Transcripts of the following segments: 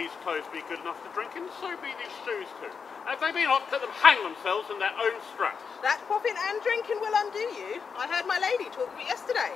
these clothes be good enough to drink in, so be these shoes too. If they be not, let them hang themselves in their own straps. That quaffing and drinking will undo you. I heard my lady talk of it yesterday.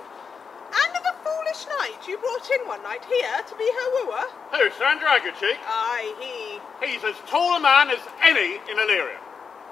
And of a foolish knight you brought in one night here to be her wooer. Who, Sir Andrew Aguecheek? Aye, he. He's as tall a man as any in Illyria.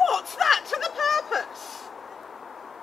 What's that to the purpose?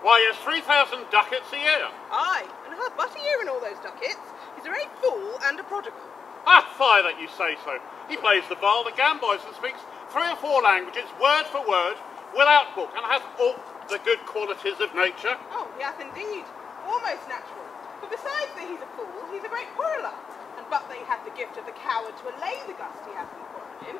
Why, he has 3,000 ducats a year. Aye, and hard but a year in all those ducats. He's a great fool and a prodigal. Ah, fie that you say so. He plays the viol, the gamboys, and speaks three or four languages, word for word, without book, and has all the good qualities of nature. Oh, he hath indeed. Almost natural. But besides that he's a fool, he's a great quarreller. And but they had the gift of the coward to allay the gust he hath in quarrelling,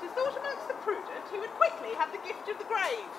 tis thought amongst the prudent he would quickly have the gift of the grave.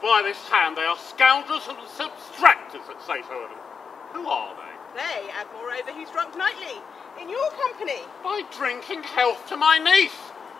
By this hand, they are scoundrels and substractors that say so of him. Who are they? They add moreover he's drunk nightly, in your company. By drinking health to my niece.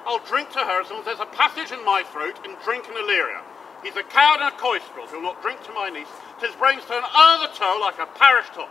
I'll drink to her as long as there's a passage in my throat and drink in Illyria. He's a coward and a coistrel who'll not drink to my niece, tis brains turn o'er the toe like a parish top.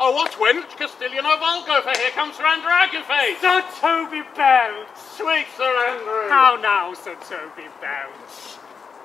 Oh, what wench, Castiliano vulgo, for here comes Sir Andrew Agueface. Sir Toby Belch! Sweet Sir Andrew. How now, Sir Toby Belch?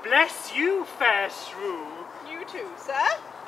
Bless you, fair shrew. You too, sir?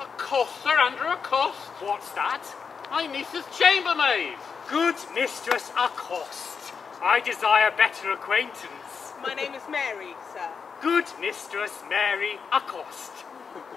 A Accost, Sir Andrew, a accost. What's that? My niece's chambermaid. Good mistress, accost. I desire better acquaintance. My name is Mary, sir. Good mistress, Mary, accost.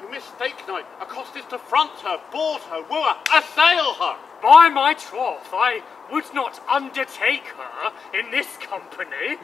You mistake, knight. Accost is to front her, board her, woo her, assail her. By my troth, I would not undertake her in this company.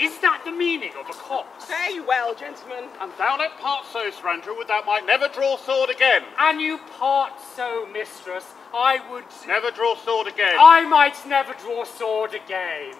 Is that the meaning of accost? Fare you well, gentlemen. And thou let part so, Sir Andrew, would thou might never draw sword again. An you part so, mistress, I would... Never draw sword again. I might never draw sword again.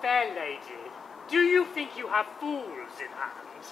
Fair lady, do you think you have fools in hand?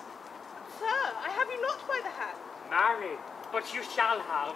Sir, I have you not by the hand. Marry, but you shall have,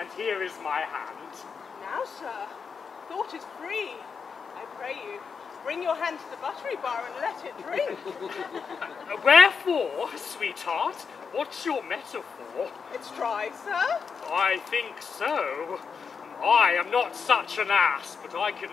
and here is my hand. Now, sir, thought is free. I pray you, bring your hand to the buttery bar and let it drink. Uh, wherefore, sweetheart, what's your metaphor? it's dry, sir. I think so. I am not such an ass, but I can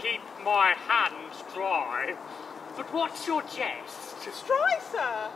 keep my hand dry. But what's your jest? It's dry, sir.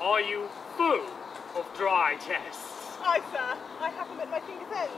Are you full of dry jests? Aye, sir. I have them at my fingers' ends.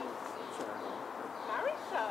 Marry, sir.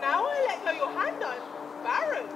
Now I let go your hand, I'm barren.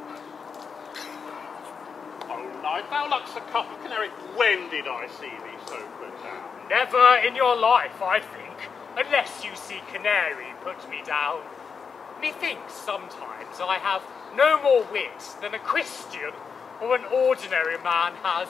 Oh, knight, thou luck's a cup of canary. When did I see thee so put down? Never in your life, I think, unless you see canary put me down. Methinks sometimes I have no more wit than a Christian or an ordinary man has.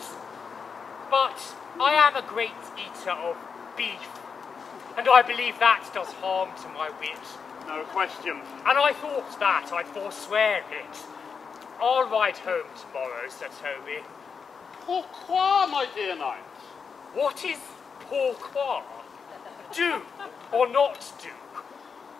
But I am a great eater of beef, and I believe that does harm to my wit. No question. And I thought that I'd forswear it. I'll ride home tomorrow, Sir Toby. Pourquoi, my dear knight? What is pourquoi? Do or not do?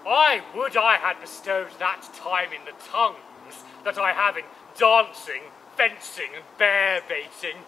I would I had bestowed that time in the tongues that I have in dancing, fencing, and bear baiting.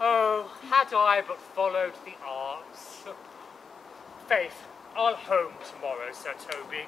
Oh, had I but followed the arts. Faith, I'll home tomorrow, Sir Toby.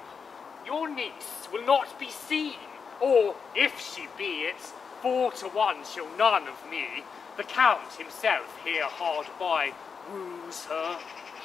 Your niece will not be seen, or if she be it, four to one she'll none of me. The Count himself here hard by woos her.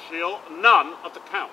She'll none of the count.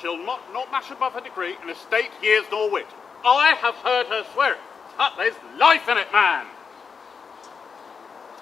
She'll not, not match above her degree in estate, years, nor wit. I have heard her swear it. But there's life in it, man.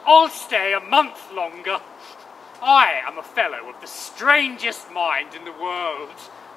I'll stay a month longer. I am a fellow of the strangest mind in the world.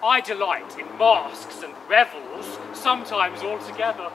I delight in masks and revels, sometimes altogether,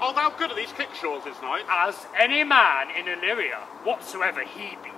Art thou good at these kickshaws this night? as any man in Illyria, whatsoever he be,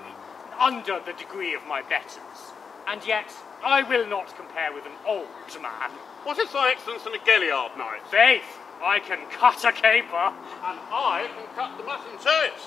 under the degree of my betters. And yet I will not compare with an old man. What is thy excellence in a Galliard knight? Faith, I can cut a caper, And I can cut the mutton to it.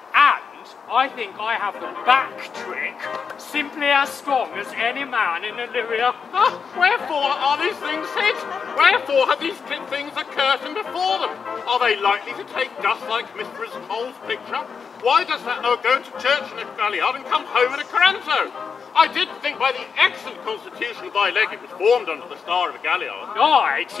and I think I have the back trick simply as strong as any man in Illyria. Ah, wherefore are these things hid? Wherefore have these thi- things a curtain before them? Are they likely to take dust like Mistress Cole's picture? Why does that no go to church in a Galliard and come home in a Coranto? I did think by the excellent constitution of thy leg it was formed under the star of a galliard. Aye, it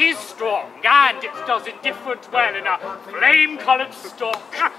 is strong, and it does indifferent well in a flame-coloured stock.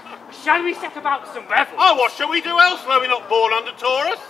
Shall we set about some revel? Oh, ah, what shall we do else, were we not born under Taurus?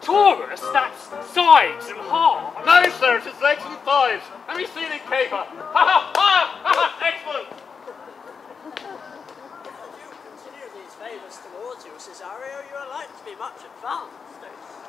Taurus, that's sides and halves. No, sir, it is legs and thighs. Let me see it in caper. Ha ha ha! ha excellent! you continue these favours towards you, Cesario, you are like to be much advanced.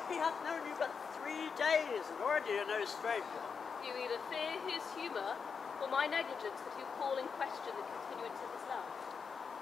He hath known you but three days, and already you no stranger. You either fear his humour, or my negligence that you call in question the continuance of his love.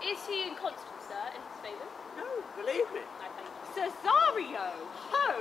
Is he inconstant, sir, in his favour? No, believe me. I thank you. Cesario! Ho!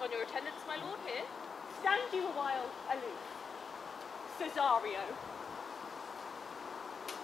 On your attendance, my lord, here. Stand you a while aloof. Cesario.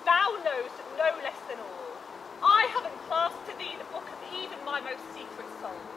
Thou knowest no less than all. I have enclasped to thee the book of even my most secret soul.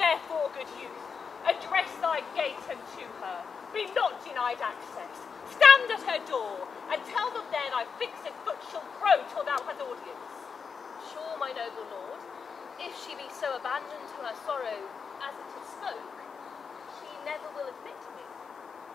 Therefore, good youth, address thy gate unto her. Be not denied access. Stand at her door, and tell them there thy fixed foot shall grow till thou hast audience. Sure, my noble lord, if she be so abandoned to her sorrow as it is spoke, she never will admit to me.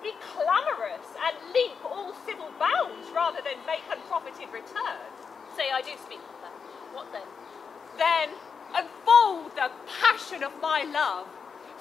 Be clamorous, and leap all civil bounds, rather than make unprofited return. Say I do speak with her. What then? Then unfold the passion of my love.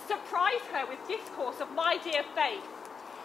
Surprise her with discourse of my dear faith.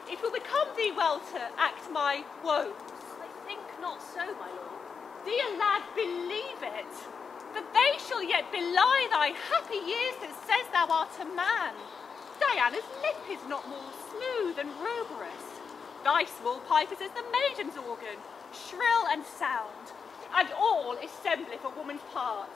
It will become thee well to act my woes. I think not so, my lord. Dear lad, believe it, that they shall yet belie thy happy years that says thou art a man. Diana's lip is not more smooth and ruberous. Thy small pipe is as the maiden's organ, shrill and sound, and all is sembleth a woman's part.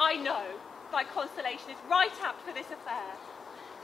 I know thy consolation is right apt for this affair.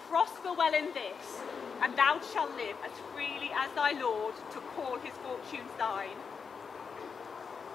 Prosper well in this, and thou shalt live as freely as thy lord to call his fortunes thine.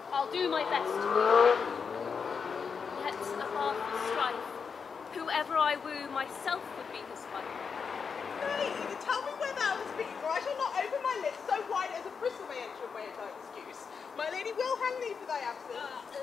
I'll do my best. Yet, apart from strife, whoever I woo myself would be his wife. Lady, tell me where thou hast been, or I shall not open my lips so wide as a bristle may enter in my. My lady will hang thee for thy absence.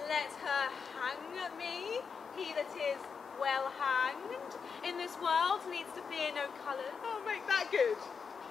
Let her hang me, he that is well hanged in this world needs to fear no colours. Oh, make that good.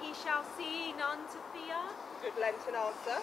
He shall see none to fear. Good Lenten answer.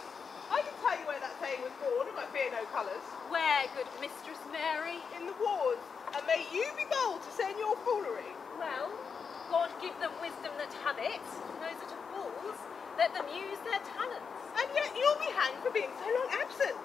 I can tell you where that saying was born, and I fear no colours. Where, good Mistress Mary? In the wards. And may you be bold to send your foolery. Well, God give them wisdom that have it, and those that are fools, let them use their talents. And yet you'll be hanged for being so long absent.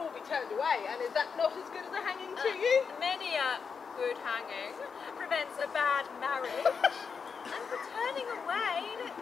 Or be turned away, and is that not as good as a hanging to Uh, you? Many a good hanging prevents a bad marriage. and for turning away,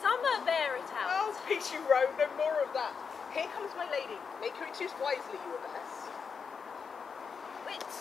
summer bear it Oh, out. peace you roam, no more of that. Here comes my lady. Make her excuse wisely, you are best. Wit,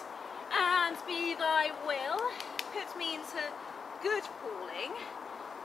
and be thy will, put me into good pooling.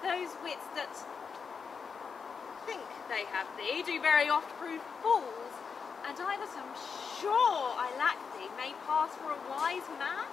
Those wits that think they have thee do very oft prove fools, and I that am sure I lack thee may pass for a wise man.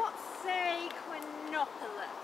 What say Quinapalus?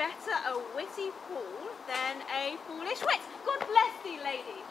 Better a witty fool than a foolish wit. God bless thee, lady.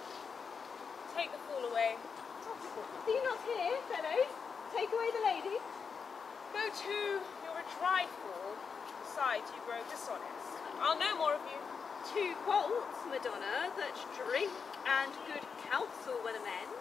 Take the fool away. Do not hear, fellows? Take away the lady. Go to, you're a trifle. Besides, you grow dishonest. I'll know more of you. Two quotes, Madonna, that drink and good counsel will amend.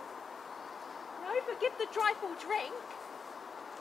No, but give the trifle drink,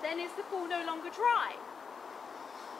then is the fool no longer dry.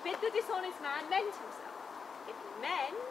Bid the dishonest man mend himself. If he mends,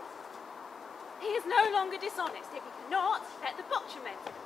he is no longer dishonest. If he cannot, let the butcher mend him.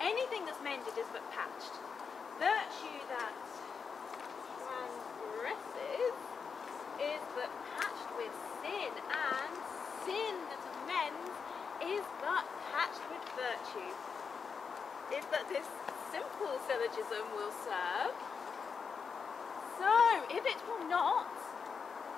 Anything that's mended is but patched. Virtue that transgresses is but patched with sin, and sin that amends is but patched with virtue. If that this simple syllogism will serve. So, if it will not,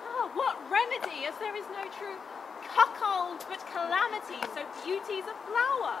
ah, what remedy, as there is no true cuckold but calamity, so beauty's a flower.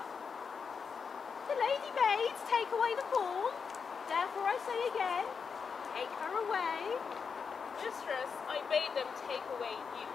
The lady maids take away the fool, therefore I say again, take her away. Mistress, I bade them take away you.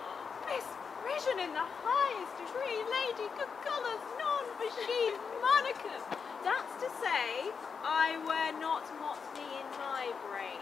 Misprision in the highest degree, lady, good colours, none for she's monicum. That's to say, I wear not motley in my brain.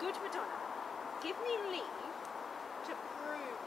Good Madonna, give me leave to prove.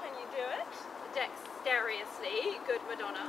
Can you do it? Dexterously, good Madonna.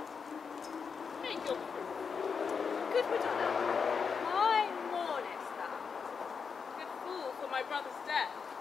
Your proof. Good Madonna. Why mournest thou? Good fool for my brother's death.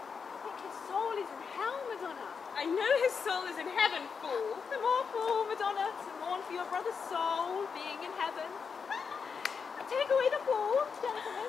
Soul is in hell, Madonna. I know his soul is in heaven, fool. The more fool, Madonna, to mourn for your brother's soul being in heaven. Take away the fool, gentlemen.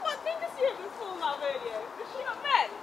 What thinkest you of this fool, Malvolio? Is she not meant?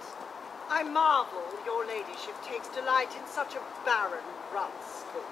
I marvel your ladyship takes delight in such a barren rascal.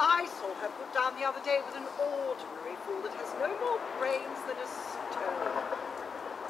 I saw her put down the other day with an ordinary fool that has no more brains than a stone.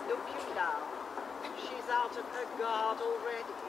Look you now, she's out of her guard already.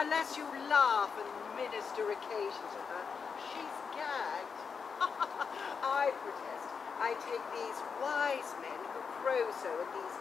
Unless you laugh and minister occasion to her, she's gagged. I protest. I take these wise men who crow so at these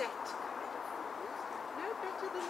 set kind of fools no better than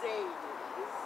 Zane is.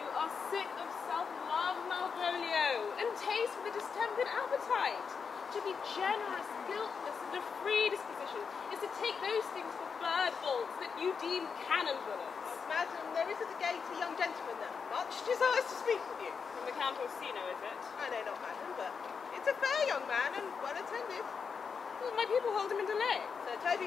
You are sick of self-love, Malvolio, and taste with a distempered appetite. To be generous, guiltless, and of free disposition is to take those things for bird bolts that you deem cannon bullets. Oh, madam, there is at the gate a young gentleman that much desires to speak with you. From the Count Orsino, is it? I know not, madam, but it's a fair young man and well attended. Well, my people hold him in delay. Sir Toby,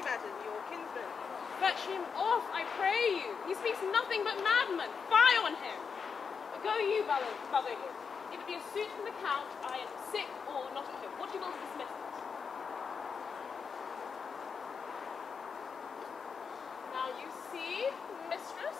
madam, your kinsman. Fetch him off, I pray you. He speaks nothing but madman. Fire on him. Go you, Mal- It be a suit from the Count, I am sick or not at home. What do you will to dismiss? Now you see, mistress,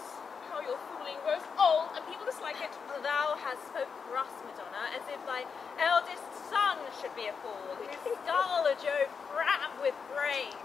how your fooling grows old and people dislike it. Thou hast spoke thus, Madonna, as if thy eldest son should be a fool. It is dull a Joe cram with brains.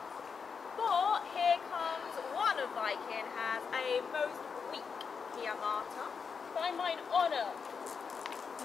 For here comes one of thy kin has a most weak pia mater. By mine honour.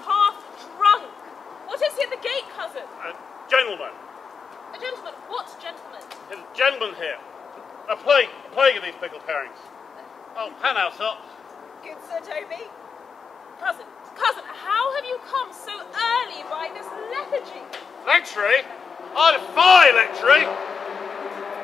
Half drunk. What is he at the gate, cousin? Uh, gentlemen, A gentleman. What gentleman? there's a gentleman here. A plague, a plague of these pickled herrings. Oh, Panhouse up. Good Sir Toby. Cousin. Cousin, how have you come so early by this lethargy? Lectury? I defy lectury.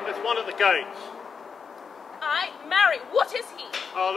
There's one at the gates. I marry. What is he? Oh,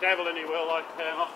devil any will, I care not.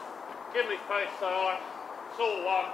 Give me face, so I saw one.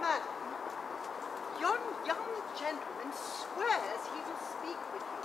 Madam, yon young gentleman swears he will speak with you.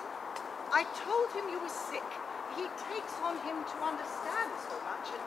I told him you were sick. He takes on him to understand so much and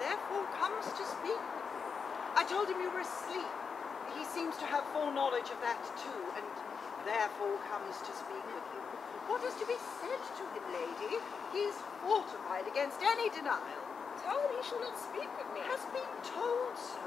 therefore comes to speak with you. I told him you were asleep. He seems to have full knowledge of that too and therefore comes to speak with you. What is to be said to him, lady? He is fortified against any denial. Tell him he shall not speak with me. Has been told so.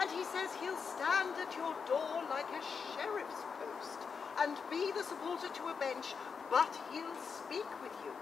And he says he'll stand at your door like a sheriff's post and be the supporter to a bench, but he'll speak with you.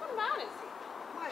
What man is he? Why,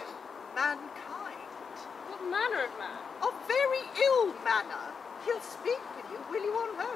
mankind. What manner of man? Of very ill manner. He'll speak with you, will you or no?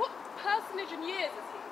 What personage in years is he?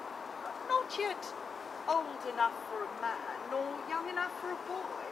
Not yet old enough for a man, nor young enough for a boy.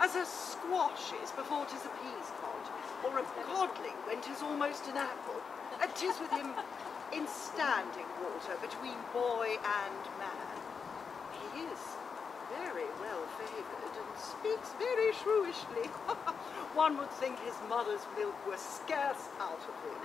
As a squash is before 'tis a peas pod, or a codling when 'tis almost an apple. And 'tis with him in standing water between boy and man. He is very well favoured and speaks very shrewishly. One would think his mother's milk were scarce out of him.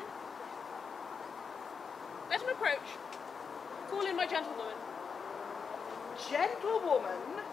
Let him approach. Call in my gentlewoman. Gentlewoman,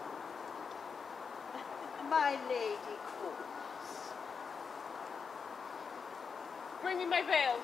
my lady calls. Bring me my veil.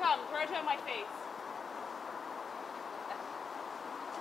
Come, throw it on my face.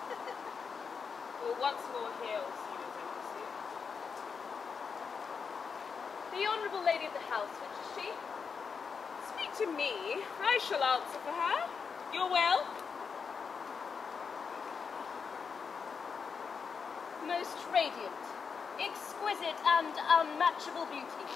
We'll once more hail Siemens Embassy. The honourable lady of the house, which is she? Speak to me. I shall answer for her. You're well? Most radiant, exquisite and unmatchable beauty.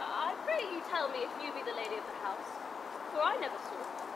I pray you tell me if you be the lady of the house, for I never saw her.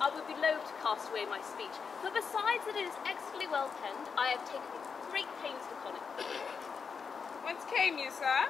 I would be loath to cast away my speech, for besides that it is excellently well penned, I have taken great pains to con it. Whence came you, sir?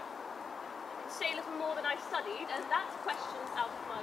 say little more than I studied, and that question's out of my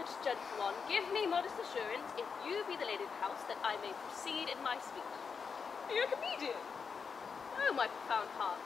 path. gentle one, give me modest assurance, if you be the lady of the house, that I may proceed in my speech. Are you a comedian? Oh, my profound heart.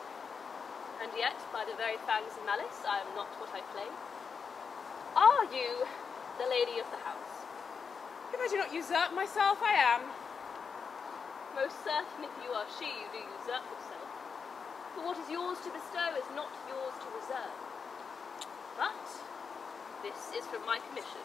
And yet, by the very fangs of malice, I am not what I claim. Are you the lady of the house? If I do not usurp myself, I am. Most certain, if you are she, you do usurp yourself. For what is yours to bestow is not yours to reserve. But this is from my commission.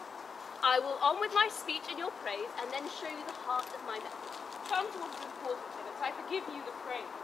I will on with my speech in your praise, and then show you the heart of my message. Come to what is important, Tibbets. I forgive you the praise.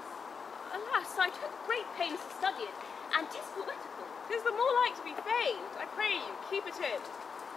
Alas, I took great pains to study it, and 'tis poetical. Tis the more like to be feigned. I pray you, keep it in.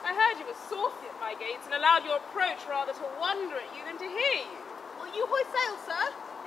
I heard you were saucy at my gates, and allowed your approach rather to wonder at you than to hear you. Will you hoist sail, sir?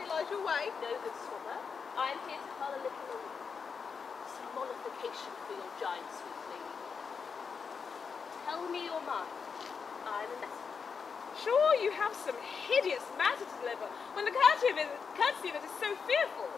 Lies your way. No good swimmer. I am here to tell a little away. Some mollification for your giant sweet lady. Tell me your mind. I am a messenger. Sure, you have some hideous matter to deliver, when the courtesy of it, courtesy of it is so fearful.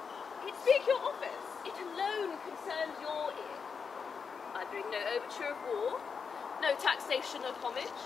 Speak your office. It alone concerns your ear. I bring no overture of war, no taxation of homage.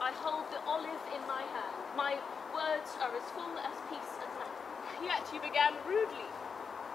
I hold the olive in my hand. My words are as full as peace and matter. Yet you began rudely.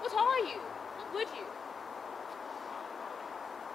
What are you? What would you?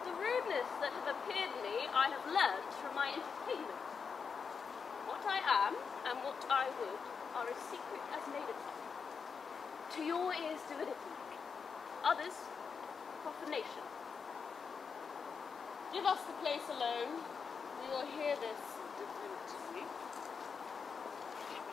The rudeness that have appeared in me I have learnt from my entertainment. What I am and what I would are as secret as maiden Your divinity, others profanation. Give us the place alone. We will hear this divinity.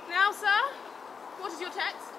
Now, sir, what is your text?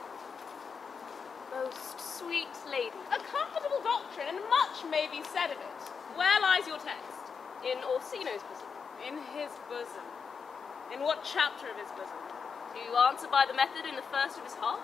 Most sweet lady, A comfortable doctrine, and much may be said of it. Where lies your text? in Orsino's bosom. In his bosom. In what chapter of his bosom? Do you answer by the method in the first of his heart?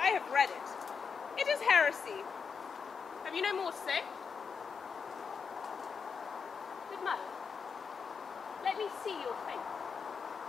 I have read it. It is heresy. Have you no more to say? Good madam, let me see your face.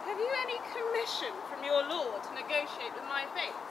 Have you any commission from your lord to negotiate with my face?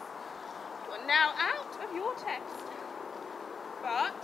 You are now out of your text. But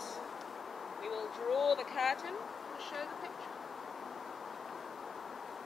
we will draw the curtain and show the picture.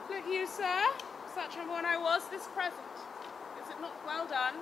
Look you, sir, such a one I was this present. Is it not well done?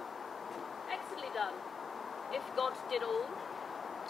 Excellently done. If God did all,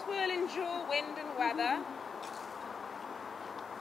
Twill endure wind and weather.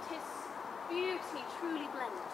tis beauty truly blent,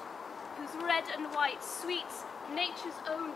whose red and white sweets nature's own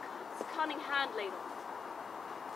cunning hand laid on.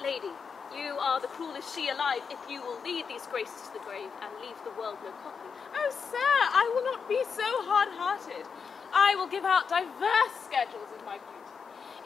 Lady, you are the cruelest she alive if you will lead these graces to the grave and leave the world no copy. Oh, sir, I will not be so hard-hearted. I will give out diverse schedules of my beauty.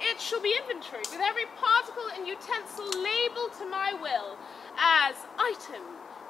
It shall be inventoried with every particle and utensil labelled to my will as item,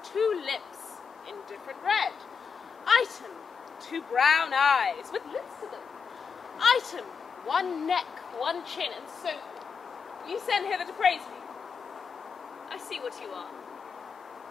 two lips in different red. Item, two brown eyes with lips to them. Item, one neck, one chin, and so. You send hither to praise me. I see what you are.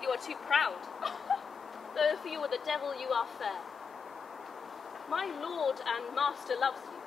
You are too proud. Though if you were the devil, you are fair. My lord and master loves you.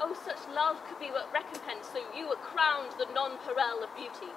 Oh, such love could be but recompense, so you were crowned the nonpareil of beauty.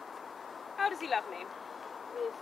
How does he love me? with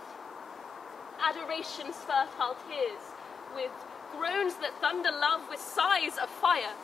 adoration's fertile tears, with groans that thunder love, with sighs of fire.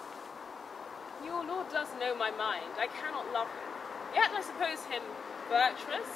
Your lord does know my mind. I cannot love him. Yet I suppose him virtuous,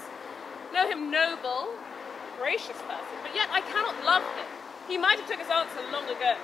know him noble, gracious person, but yet I cannot love him. He might have took his answer long ago.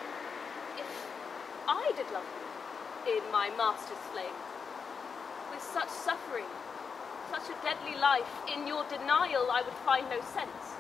If I did love you in my master's flame, with such suffering, such a deadly life, in your denial I would find no sense.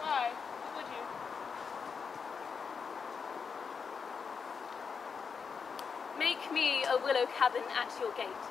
Why? Would you? Make me a willow cabin at your gate,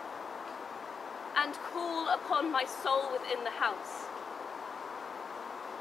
and call upon my soul within the house.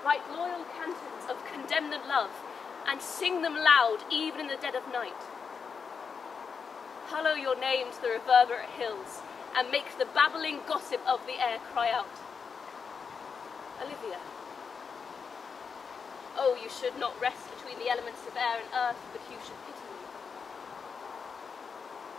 Write loyal cantons of condemned love, and sing them loud even in the dead of night. Hallow your name to the reverberate hills, and make the babbling gossip of the air cry out. Olivia. Oh, you should not rest between the elements of air and earth, but you should pity me.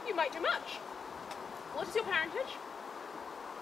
You might do much. What is your parentage?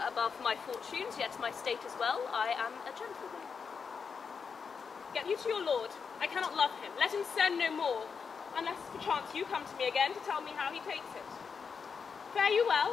Above my fortunes, yet my state as well, I am a gentleman. Get you to your lord. I cannot love him. Let him send no more. Unless perchance you come to me again to tell me how he takes it. Fare you well.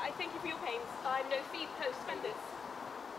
I thank you for your pains. I'm no fee post Spend this.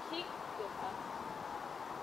Keep your purse.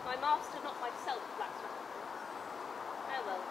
My master, not myself, lacks. Farewell.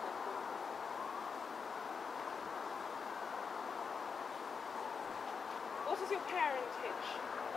What is your parentage?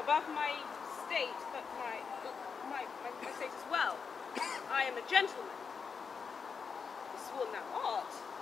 Above my state, but my, my, my, my state as well. I am a gentleman. Sworn thou art.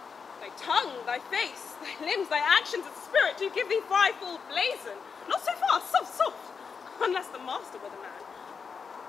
Thy tongue, thy face, thy limbs, thy actions and spirit do give thee fivefold blazon. Not so fast, soft, soft, unless the master were the man.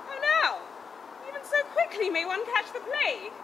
How now? Even so quickly may one catch the plague.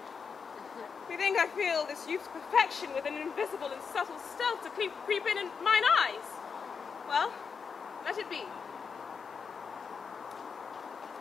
We think I feel this youth's perfection with an invisible and subtle stealth to creep, creep in, in mine eyes. Well, let it be.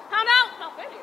How now, Malvolio?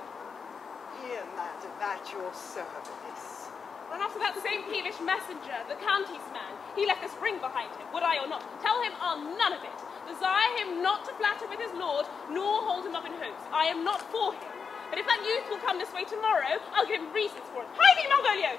Here, madam, at your service. Run after that same peevish messenger, the county's man. He left this ring behind him, would I or not. Tell him I'll none of it. Desire him not to flatter with his lord, nor hold him up in hopes. I am not for him. But if that youth will come this way tomorrow, I'll give him reasons for it. Hide thee, Malvolio!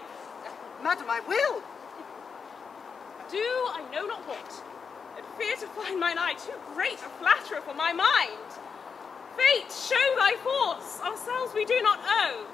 Madam, I will. Do I know not what, and fear to find mine eye too great a flatterer for my mind. Fate, show thy force, ourselves we do not owe.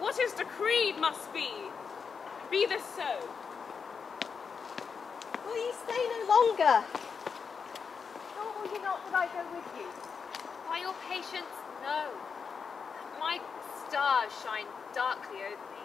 What is decreed must be. Be this so. Will you stay no longer? Nor will you not that I go with you? By your patience, no. My stars shine darkly over me.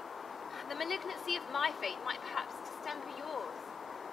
The malignancy of my fate might perhaps distemper yours.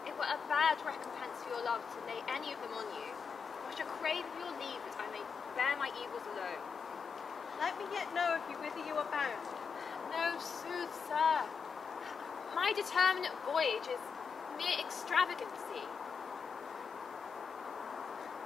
It were a bad recompense for your love to lay any of them on you. I shall crave of your leave that I may bear my evils alone. Let me yet know if you whither you are bound. No, sooth, sir. My determinate voyage is mere extravagancy.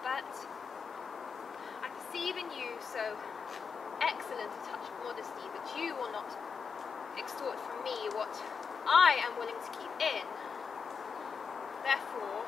But I perceive in you so excellent a touch of modesty that you will not extort from me what I am willing to keep in. Therefore,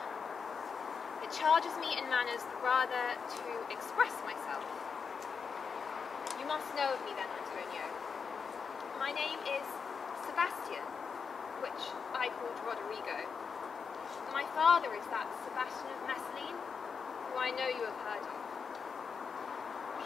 it charges me in manners rather to express myself. You must know of me then, Antonio. My name is Sebastian, which I called Roderigo. My father is that Sebastian of Messaline, who I know you have heard of.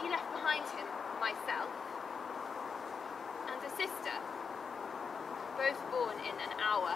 He left behind him myself and a sister, both born in an hour.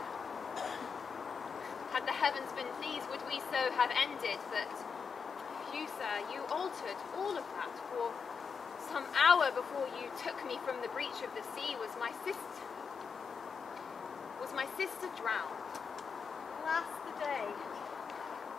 Had the heavens been pleased, would we so have ended, but you, sir, you altered all of that, for some hour before you took me from the breach of the sea was my sister. My sister drowned? Last the day.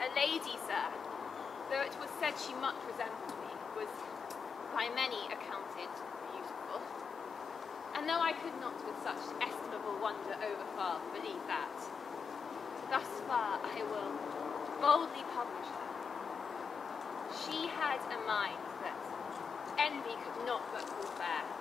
A lady, sir, though it was said she much resembled me, was by many accounted beautiful. And though I could not with such estimable wonder over far believe that, thus far I will boldly publish her. She had a mind that envy could not but call fair.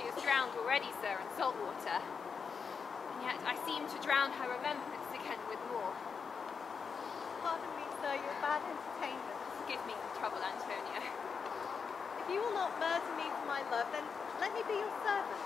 She is drowned already, sir, in salt water, and yet I seem to drown her remembrance again with more. Pardon me, sir, your bad entertainment. Give me the trouble, Antonio. If you will not murder me for my love, then let me be your servant.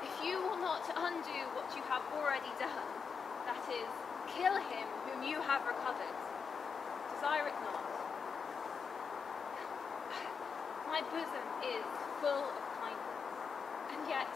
If you will not undo what you have already done, that is, kill him whom you have recovered, desire it not. My bosom is full of yet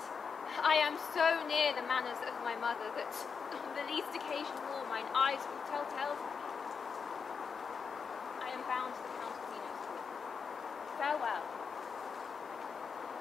I am so near the manners of my mother that on the least occasion more mine eyes will tell tales of me. I am bound to the Count of Minos. Farewell.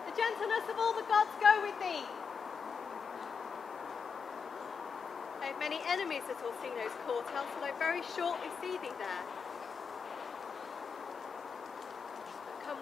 The gentleness of all the gods go with thee. I have many enemies at Orsino's court, else will I very shortly see thee there.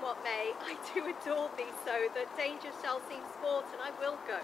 But come what may, I do adore thee so that danger shall seem sport, and I will go.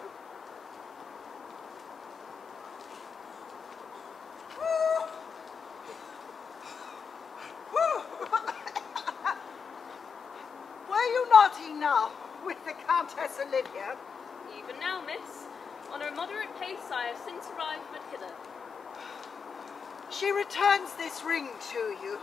Were you not enough with the Countess Olivia? Even now, miss, on a moderate pace I have since arrived but hither. She returns this ring to you.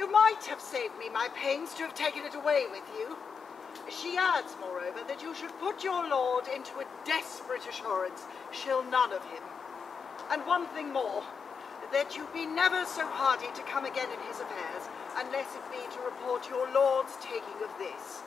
You might have saved me my pains to have taken it away with you. She adds, moreover, that you should put your lord into a desperate assurance she'll none of him. And one thing more, that you be never so hardy to come again in his affairs, unless it be to report your lord's taking of this.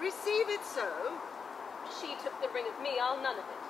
Receive it so. She took the ring of me, I'll none of it.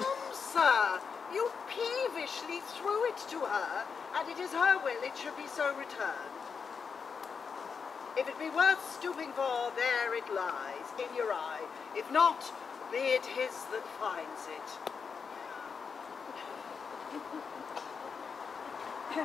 Come, sir, you peevishly threw it to her, and it is her will it should be so returned. If it be worth stooping for, there it lies, in your eye. If not, be it his that finds it.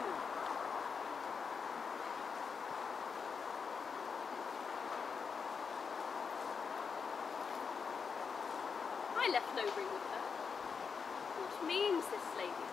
I left no ring with her. What means this lady?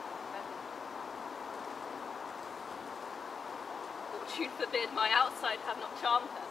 Fortune forbid my outside have not charmed her.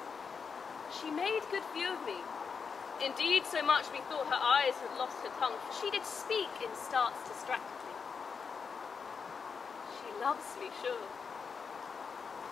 She made good view of me. Indeed, so much methought her eyes had lost her tongue, for she did speak in starts distractedly. She loves me, sure.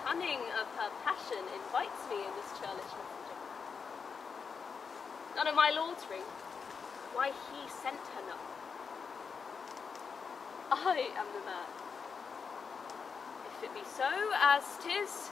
Cunning of her passion invites me in this churlish messaging. None of my lord's ring, why he sent her none. I am the man. If it be so, as 'tis,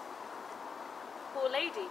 poor lady,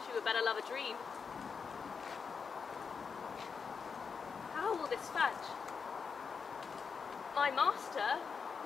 she would better love a dream. How will this fudge? My master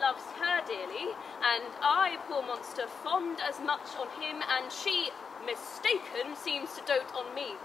loves her dearly, and I, poor monster, fond as much on him, and she, mistaken, seems to dote on me.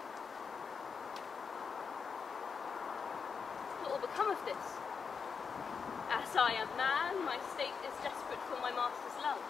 What will become of this? As I am man, my state is desperate for my master's love.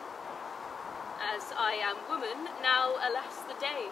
As I am woman, now alas the day.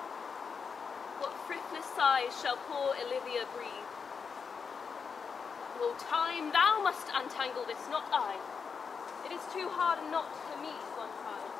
What thriftless sighs shall poor Olivia breathe? Will time, thou must untangle this, not I. It is too hard a knot for me to untie.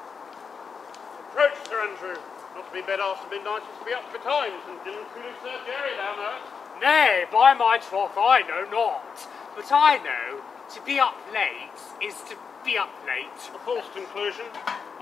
Approach, Sir Andrew. Not to be bed after midnight is to be up betimes, and diluculo surgere thou knowest. Nay, by my troth, I know not. But I know to be up late is to be up late. A false conclusion.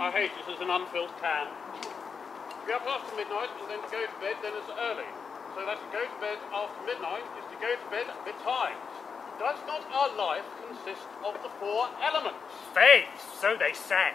I hate it as an unfilled can. To be up after midnight and then to go to bed then as early. So that to go to bed after midnight is to go to bed betimes. Does not our life consist of the four elements? Faith, so they say,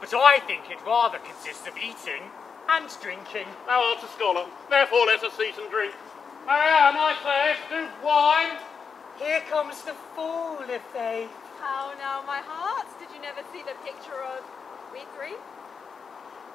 but I think it rather consists of eating and drinking. Thou art a scholar, therefore let us eat and drink. Marian, I say, do wine. Here comes the fool, if they. Oh, How now, my hearts? Did you never see the picture of we three?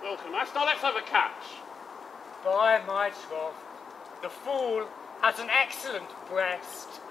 Welcome, Master. Let's have a catch. By my troth, the fool has an excellent breast.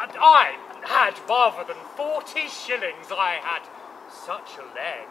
And I had rather than forty shillings, I had such a leg.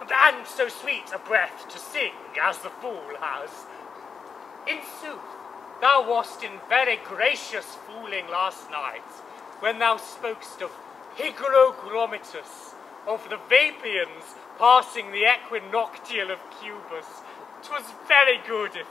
And so sweet a breath to sing as the fool has. In sooth, thou wast in very gracious fooling last night, when thou spokest of Pigrogromitus, of the Vapians passing the equinoctial of Queubus. 'Twas very good, if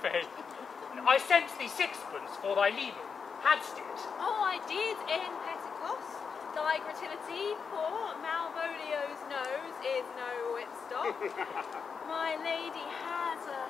I sent thee sixpence for thy leaving. Hadst it? Oh, I did in Pentecost. Thy gratitude poor Malvolio's nose is no whipstop. My lady has a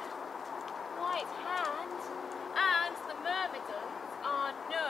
white hand, and the myrmidons are no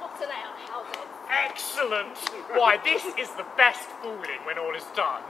Potterlayer houses. Excellent! Why, this is the best fooling when all is done.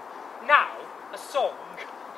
Now, a song.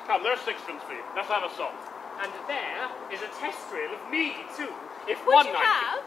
Come, there's sixpence for you. Let's have a song. And there is a testril of me, too. If Would one you night. have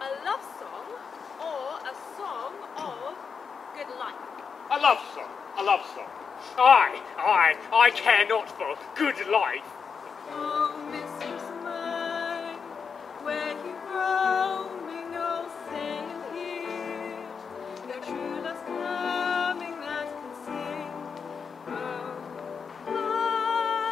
a love song or a song of good life? A love song. A love song. I, I, I care not for good life. Oh,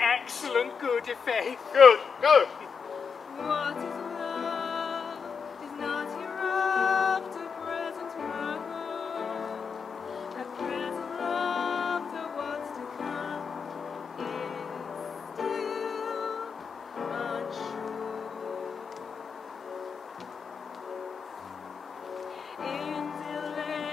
Excellent good faith. Good, good.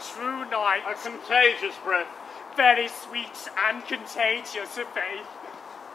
True knight. A contagious breath. Very sweet and contagious, faith.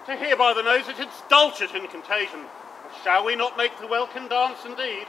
To hear by the nose it is dulcet in contagion. Shall we not make the welkin dance indeed?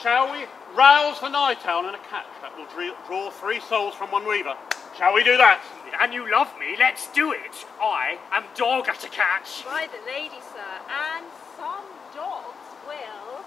Shall we rouse the night owl in a catch that will draw three souls from one weaver? Shall we do that? And you love me, let's do it. I am dog at a catch. By the lady, sir, and some dogs will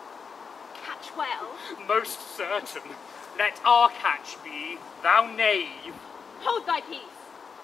catch well. Most certain. Let our catch be, thou knave. Hold thy peace.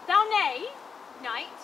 Thou knave, knight,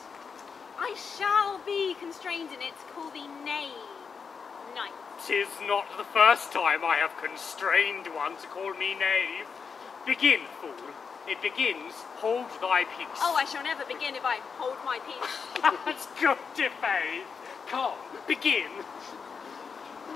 I shall be constrained in it to call thee knave, knight. Tis not the first time I have constrained one to call me knave. Begin, fool. It begins, hold thy peace. Oh, I shall never begin if I hold my peace. That's good, Faith. Come, begin.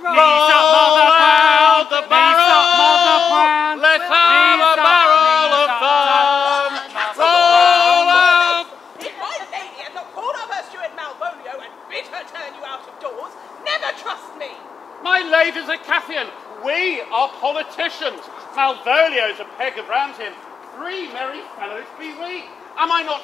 Roll mother out pound. the Knees up, mother barrel. Let's have Knees a barrel of fun. mother Roll out. If my lady had not called up her steward Malvolio and bid her turn you out of doors, never trust me. My ladies are Cataian. We are politicians. Malvolio's a peg of Ramsey. Three merry fellows be we. Am I not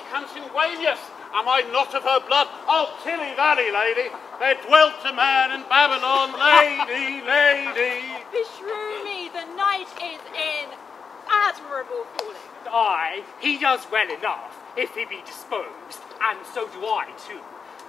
Consanguineous? Am I not of her blood? Oh, Tilly Valley, lady. There dwelt a man in Babylon, lady, lady. Beshrew me, the knight is in admirable fooling. Aye, he does well enough, if he be disposed, and so do I too.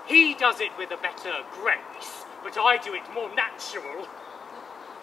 He does it with a better grace, but I do it more natural.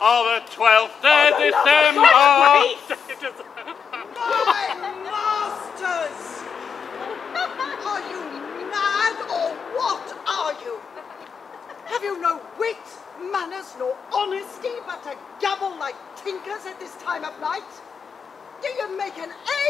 On the 12th day oh, December. My masters! Are you mad or what are you? Have you no wit, manners, nor honesty, but to gabble like tinkers at this time of night? Do you make an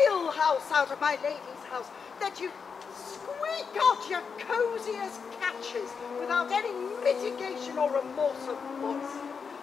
alehouse out of my lady's house that you squeak out your cosiest catches without any mitigation or remorse of voice?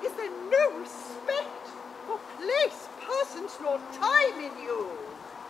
Is there no respect for place, persons, nor time in you?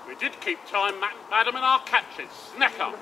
We did keep time, ma- madam, in our catches. Neck up.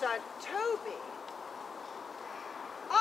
Sir Toby,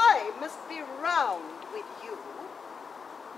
I must be round with you.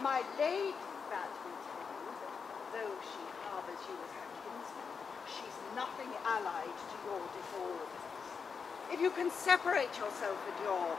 My lady that though she harbours you as her kinsman, she's nothing allied to your disorders. If you can separate yourself with your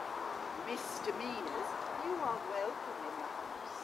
misdemeanors, you are welcome in the house.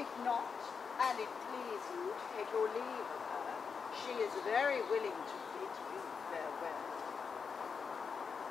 If not, and it please you to take your leave of her, she is very willing to bid you farewell.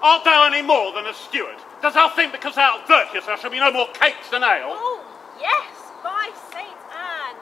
Art thou any more than a steward? Dost thou think because thou art virtuous there shall be no more cakes than ale? Oh, yes, by Saint Anne.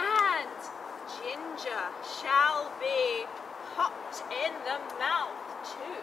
And ginger shall be hot in the mouth, too.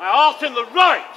Thou art in the right.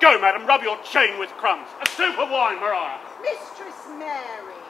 Go, madam, rub your chain with crumbs. A soup of wine, Maria. Mistress Mary,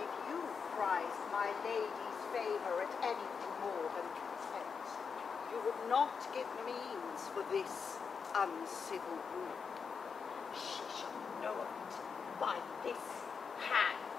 if you prize my lady's favour at anything more than consent, you would not give means for this uncivil rule. She shall know it by this hand.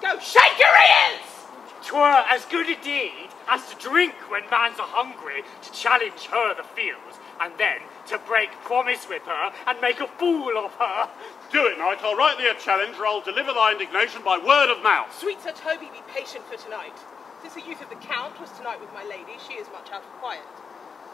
Go shake your ears! Twere as good a deed as to drink when man's a hungry, to challenge her the field, and then to break promise with her and make a fool of her. Do it, knight. I'll write thee a challenge, or I'll deliver thy indignation by word of mouth. Sweet Sir Toby, be patient for tonight. Since the youth of the Count was tonight with my lady, she is much out of quiet.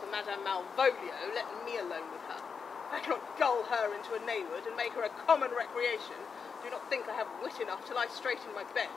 For Madame Malvolio, let me alone with her. I cannot gull her into a neighbourhood and make her a common recreation. Do not think I have wit enough to lie straight in my bed.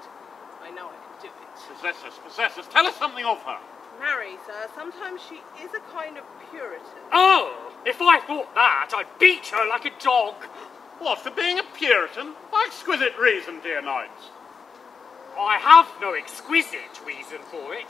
I know I can do it. Possess us, possess us. Tell us something of her. Marry, sir, sometimes she is a kind of Puritan. Oh, if I thought that, I'd beat her like a dog. What, for being a Puritan? By exquisite reason, dear knight. I have no exquisite reason for it,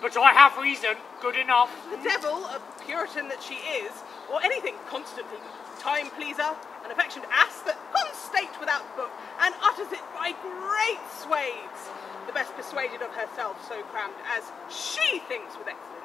but I have reason good enough. The devil, a Puritan that she is, or anything constantly time pleaser, an affectionate ass that constate without book and utters it by great swathes. The best persuaded of herself, so crammed as she thinks with excellencies,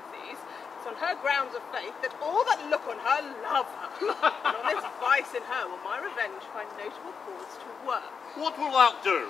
it's on her grounds of faith that all that look on her love her. and on this vice in her will my revenge find notable cause to work. What will thou do?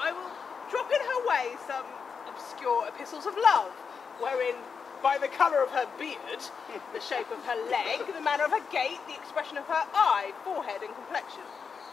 I will drop in her way some obscure epistles of love, wherein by the colour of her beard, the shape of her leg, the manner of her gait, the expression of her eye, forehead, and complexion,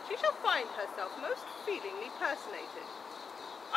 she shall find herself most feelingly personated.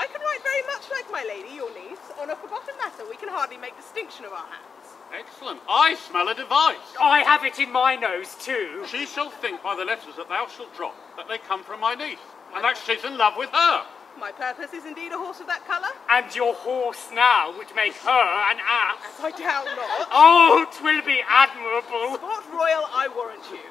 I can write very much like my lady, your niece. On a forgotten matter, we can hardly make distinction of our hands. Excellent. I smell a device. I have it in my nose too. She shall think by the letters that thou shalt drop that they come from my niece, and that she's in love with her. My purpose is indeed a horse of that colour, And your horse now would make her an ass. as I doubt not. oh, twill be admirable. Sport Royal, I warrant you.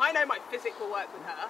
I know my physic will work with her.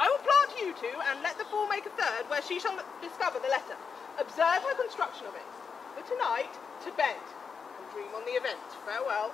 I will plant you two and let the fool make a third where she shall discover the letter. Observe her construction of it. For tonight, to bed, and dream on the event. Farewell.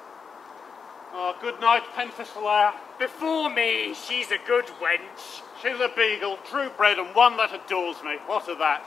Oh, good night, Penthesilea. Before me, she's a good wench. She's a beagle, true bred, and one that adores me. What of that?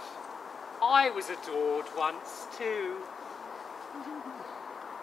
I was adored once too.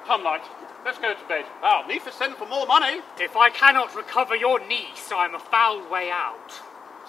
Come, Knight, let's go to bed. I'll need to send for more money. If I cannot recover your niece, I'm a foul way out.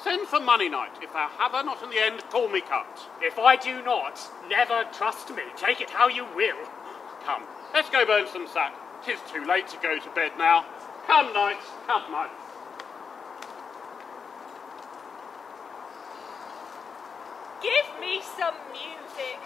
Send for money, Knight. If thou have her not in the end, call me cut. If I do not, never trust me. Take it how you will. Come, let's go burn some sack. Tis too late to go to bed now. Come, Knight, come, Knight. Give me some music.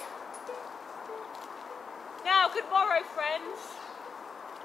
Now, good morrow, friends.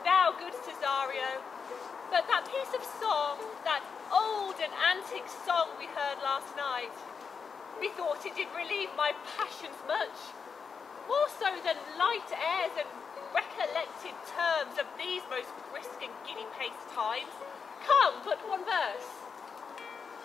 Now, good Cesario. But that piece of song, that old and antique song we heard last night, methought it did relieve my passions much, more so than light airs and recollected terms of these most brisk and giddy-paced times. Come, but one verse.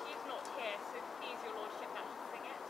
He's not here, so please, your lordship, that should sing it.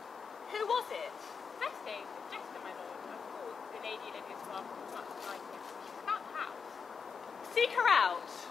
Who was it? Feste, Jessica, my lord. Of course, the lady Olivia's welcome was much like it. She's about the house. Seek her out.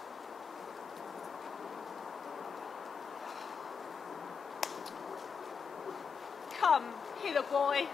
Come, hither, boy.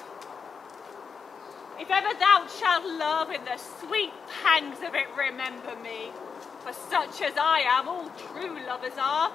If ever thou shalt love in the sweet pangs of it, remember me. For such as I am, all true lovers are,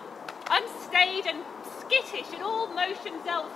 unstayed and skittish in all motions else,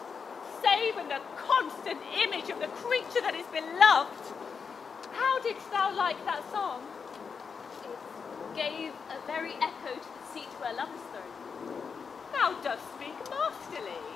save in the constant image of the creature that is beloved. How didst thou like that song? It gave a very echo to the seat where lovers thrown. Thou dost speak masterly.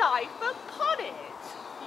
Life upon it,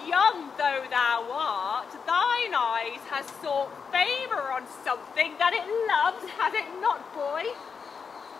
young though thou art, thine eyes has sought favour on something that it loves, has it not, boy?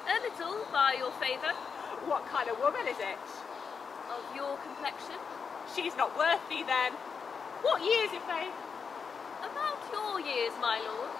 A little by your favour What kind of woman is it? of your complexion. She's not worth thee then. What years, if they? About your years, my lord.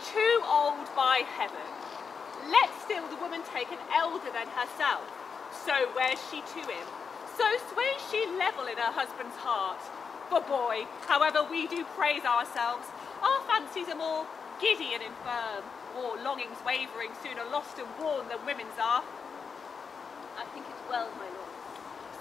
Too old by heaven. Let still the woman take an elder than herself. So where's she to him. So sways she level in her husband's heart. For boy, however we do praise ourselves, our fancies are more giddy and infirm, more longings wavering, sooner lost and worn than women's are. I think it well, my lord.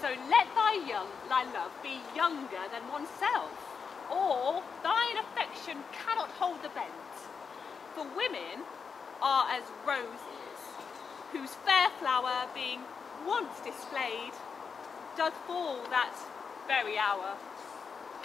So let thy young, thy love, be younger than oneself, or thine affection cannot hold the bent. For women are as roses, whose fair flower, being once displayed, doth fall that very hour.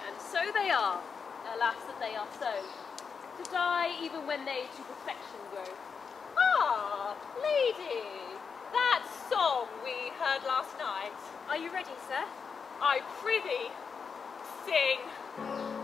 And so they are. Alas, that they are so. To die even when they to perfection grow. Ah, lady, that song we heard last night, Are you ready, sir? I prithee, sing.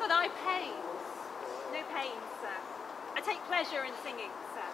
For thy pains. No pains, sir. I take pleasure in singing, sir.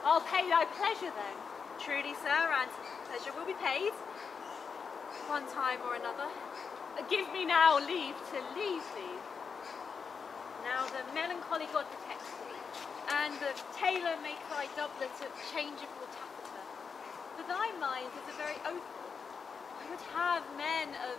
I'll pay thy pleasure then. Truly, sir, and pleasure will be paid. One time or another. Give me now leave to leave thee. Now the melancholy God protects thee, and the tailor make thy doublet of changeable taffeta. For thy mind is a very opal. I would have men of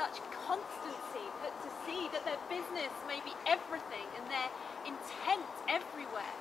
such constancy put to sea that their business may be everything and their intent everywhere.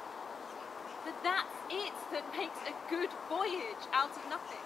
For that's it that makes a good voyage out of nothing.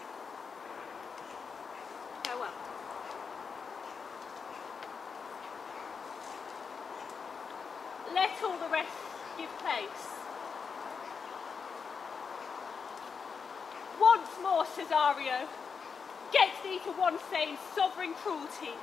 Farewell. Let all the rest give place. Once more, Cesario, get thee to one saying sovereign cruelty.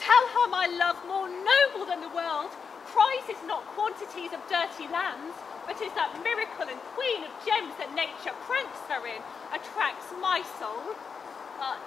Tell her my love more noble than the world prizes not quantities of dirty lands, but is that miracle and queen of gems that nature pranks her in, attracts my soul. But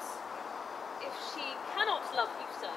if she cannot love you, sir,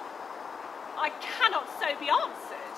I cannot so be answered.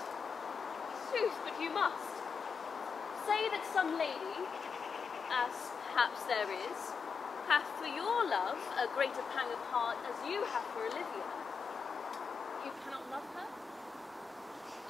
sooth, but you must. Say that some lady, as perhaps there is, hath for your love a greater pang of heart as you have for Olivia. You cannot love her?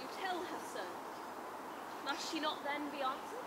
You tell her so. Must she not then be answered?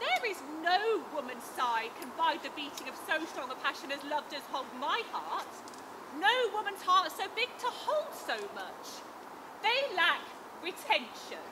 There is no woman's side can bide the beating of so strong a passion as love does hold my heart. No woman's heart is so big to hold so much. They lack retention,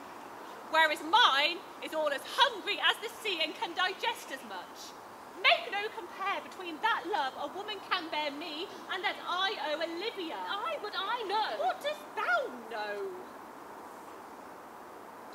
whereas mine is all as hungry as the sea and can digest as much. Make no compare between that love a woman can bear me and that I owe Olivia. I would I know What dost thou know?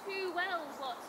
too well what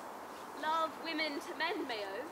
love women to men may owe.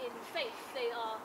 In faith, they are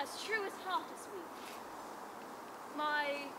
as true as heart as we. My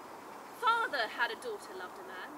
father had a daughter loved a man.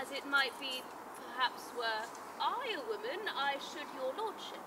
As it might be, perhaps were I a woman, I should your lordship.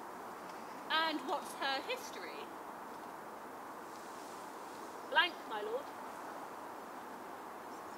And what's her history? Blank, my lord.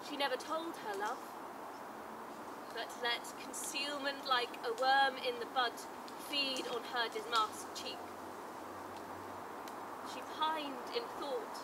She never told her love, but let concealment like a worm in the bud feed on her dismasked cheek. She pined in thought,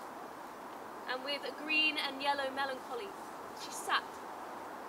and with a green and yellow melancholy, she sat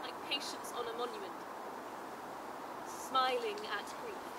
like patience on a monument, smiling at grief.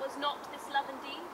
Was not this love indeed?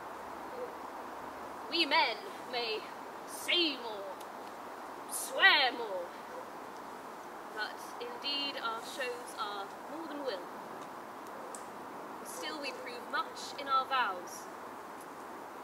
We men may say more, swear more, but indeed our shows are more than will. Still we prove much in our vows,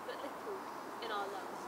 but little in our love.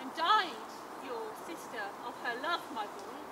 And died your sister of her love, my boy.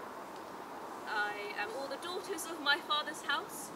I am all the daughters of my father's house,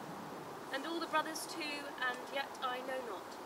and all the brothers too, and yet I know not.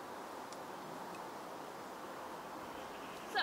So,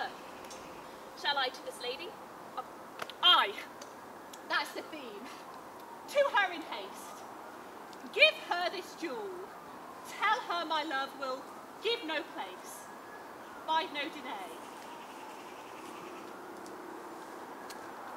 shall I to this lady? Aye, that's the theme. To her in haste. Give her this jewel. Tell her my love will give no place, bide no delay.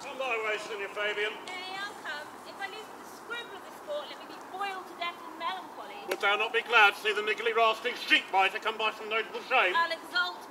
On thy way, Signior Fabian. Nay, I'll come. If I lose the scruple of this sport, let me be boiled to death in melancholy. Would thou not be glad to see the niggly rasting sheep biter come by some notable shame? I'll exult, man. You know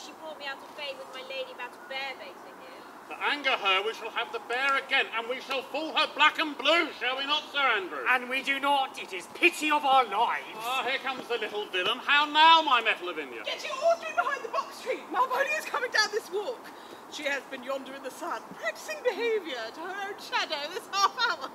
she brought me out of favour with my lady about a bear baiting you. To anger her, we shall have the bear again, and we shall fool her black and blue, shall we not, Sir Andrew? And we do not. It is pity of our lives. Ah, here comes the little villain. How now, my metal of India? Get you all three behind the box tree. Malvolio is coming down this walk. She has been yonder in the sun, practicing behaviour to her own shadow this half hour.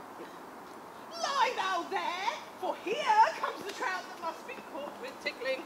Lie thou there, for here comes the trout that must be caught with tickling.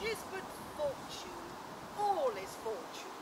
Tis but fortune. All is fortune.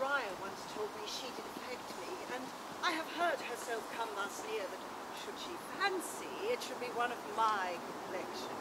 Maria once told me she did affect me, and I have heard herself come thus near that should she fancy, it should be one of my complexion.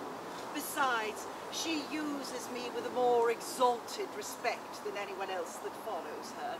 Besides, she uses me with a more exalted respect than anyone else that follows her.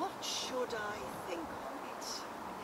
What should I think on it?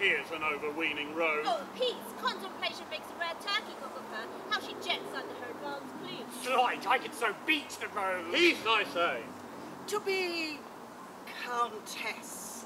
Here's an overweening rogue. Oh, peace! Contemplation makes a rare turkey cook of her. How she jets under her advanced plume. Slight, I could so beat the rogue. Peace, I say. to be Countess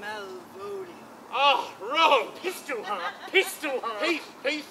Malvolio. Ah, wrong! Pistol her! Pistol her! Peace, peace!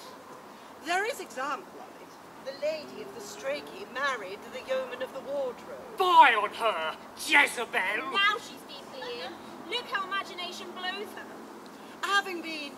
There is example of it. The lady of the Strachey married the yeoman of the wardrobe. Fie on her, Jezebel! Now she's deeply in. Look how imagination blows her. Having been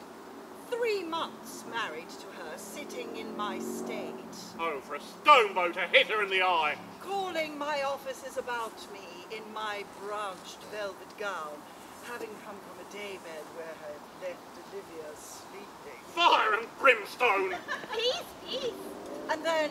three months married to her, sitting in my state, Oh, for a stone bow to hit her in the eye! calling my officers about me in my branched velvet gown, having come from a daybed where I had left Olivia sleeping. Fire and brimstone! Peace, peace. And then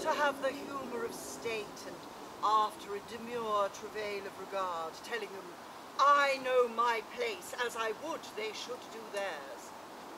to have the humour of state and after a demure travail of regard, telling them I know my place as I would they should do theirs,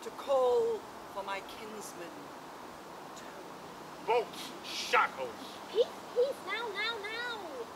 to call for my kinsman. Bolts, shackles! Peace, peace. Now, now, now.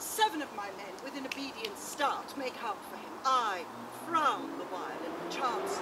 Seven of my men, with an obedient start, make out for him. I frown the while and perchance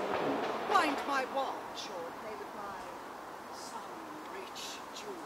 wind my watch or play with my some rich jewel.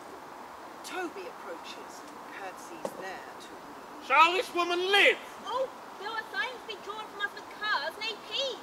Toby approaches and curtsies there to me. Shall this woman live? Oh, though a signs be drawn from us with curs, nay, peace.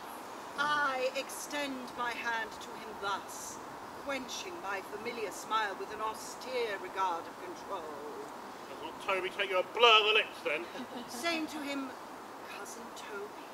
I extend my hand to him thus, quenching my familiar smile with an austere regard of control, Does not Toby take you a blur the lips then? saying to him, Cousin Toby,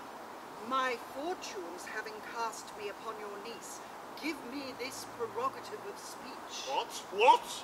my fortunes having cast me upon your niece, give me this prerogative of speech. What? What?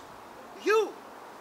You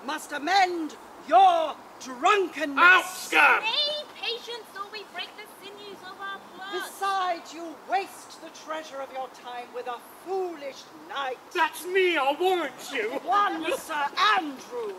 must amend your drunkenness. Out, scab! Nay, patience, or we break the sinews of our plot. Besides, you waste the treasure of your time with a foolish knight. That's me, I warrant you! One Sir Andrew.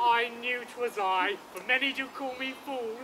I knew 'twas I, for many do call me fool.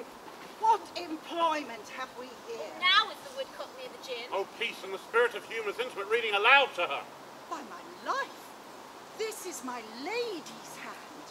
What employment have we here? Now is the woodcock near the gin. Oh, peace and the spirit of humour's intimate reading aloud to her. By my life, this is my lady's hand.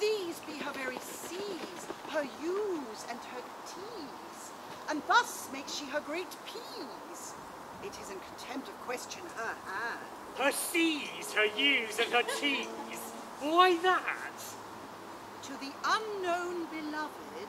These be her very C's, her U's and her T's, and thus makes she her great P's. It is in contempt of question her hand. Her C's, her U's, and her T's. Why that? To the unknown beloved,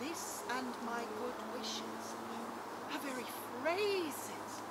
this and my good wishes, her very phrases,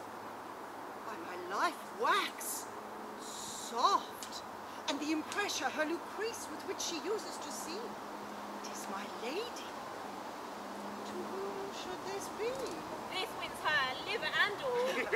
by my life wax soft, and the impressure her Lucrece with which she uses to see, it is my lady. To whom should this be? This wins her, liver and all.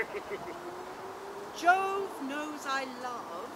Jove knows I love,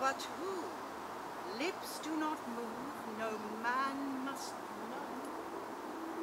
but who? Lips do not move, no man must know.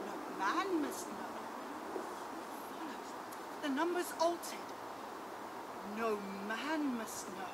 No man must know. The number's altered. No man must know.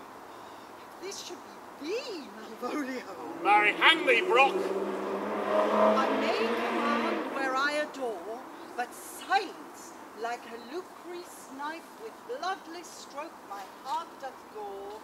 This should be thee, Malvolio. Marry, hang thee, Brock! I may command where I adore, but silence, like a Lucrece knife with bloodless stroke, my heart doth gore.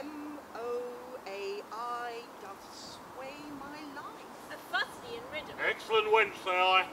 M-O-A-I doth sway my life. A fustian riddle. Excellent wench, say I.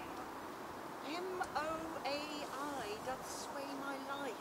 M-O-A-I doth sway my life.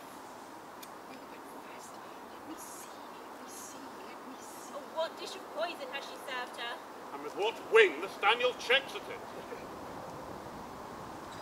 May first. Let me see, let me see, let me see. Oh, what dish of poison has she served her? And with what wing the Staniel checks at it?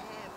M.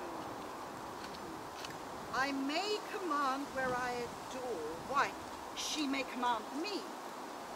I may command where I adore. Why, she may command me.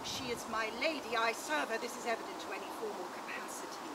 She is my lady. I serve her. This is evident to any formal capacity.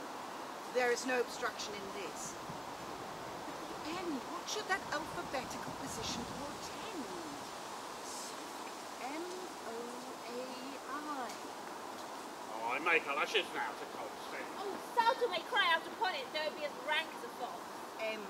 There is no obstruction in this. But the end, what should that alphabetical position portend? M-O-A-I. Oh, I make her lashes now to condescend. Oh, Sowter may cry out upon it, though it be as rank as a fox. M.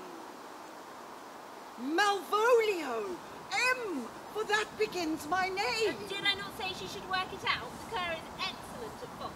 Malvolio! M! For that begins my name! Did I not say she should work it out? The cur is excellent at fox.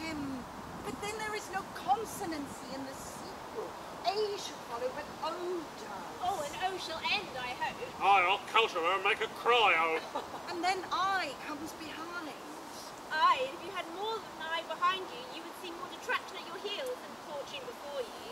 M. But then there is no consonancy in the sequel. A should follow, but O does. Oh, and O shall end, I hope. Aye, I'll culture her and make her cry, oh. And then I comes behind. Aye, and if you had more than an eye behind you, you would see more detraction at your heels than fortune before you.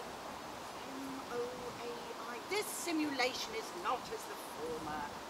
M-O-A-I. This simulation is not as the former.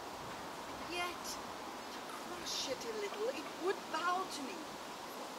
Yet, to crush it a little, it would bow to me.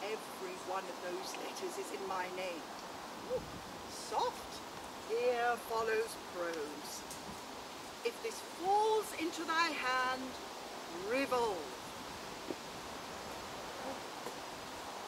Every one of those letters is in my name. Soft, here follows prose. If this falls into thy hand, revolve.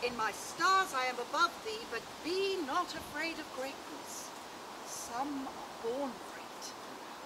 In my stars I am above thee, but be not afraid of greatness. Some are born great,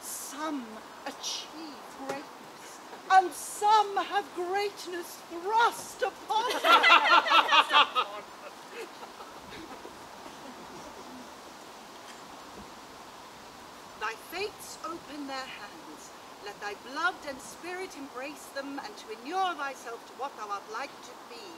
some achieve greatness, and some have greatness thrust upon them. Thy fates open their hands. Let thy blood and spirit embrace them, and to inure thyself to what thou art like to be,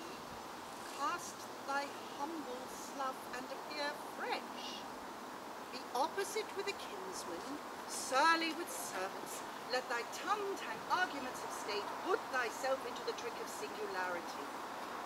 cast thy humble slough and appear fresh. Be opposite with a kinsman, surly with servants. Let thy tongue-tang arguments of state put thyself into the trick of singularity.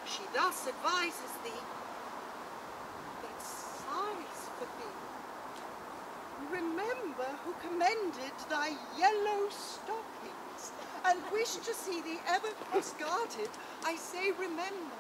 She thus advises thee, but sighs for thee. Remember who commended thy yellow stockings and wished to see thee ever cross-gartered. I say remember.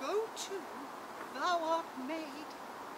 Go to, thou art made,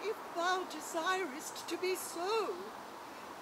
if thou desirest to be so.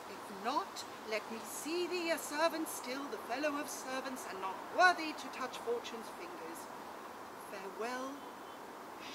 If not, let me see thee a servant still, the fellow of servants, and not worthy to touch fortune's fingers. Farewell,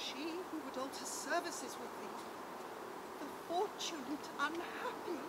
she who would alter services with thee the fortunate unhappy.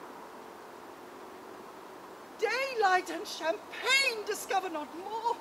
Daylight and champain discover not more.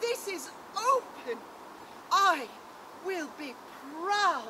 This is open. I will be proud.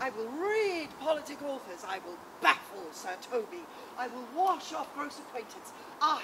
I will read politic authors. I will baffle Sir Toby. I will wash off gross acquaintance. I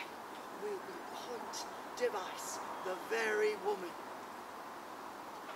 will be point device, the very woman.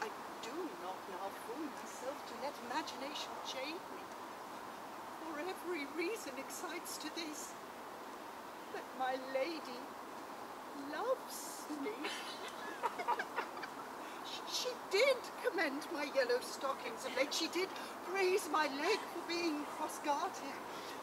I do not now fool myself to let imagination chain me for every reason excites to this, that my lady loves me. she, she did commend my yellow stockings of late. She did praise my leg for being cross-gartered.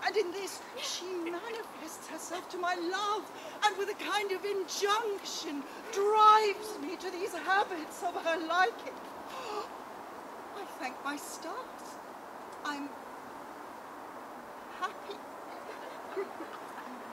And in this, she manifests herself to my love, and with a kind of injunction, drives me to these habits of her liking. I thank my stars. I'm happy.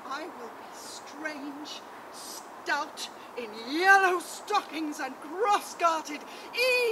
I will be strange, stout, in yellow stockings and cross-gartered,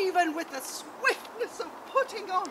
even with the swiftness of putting on.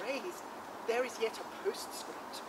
Praise, there is yet a postscript.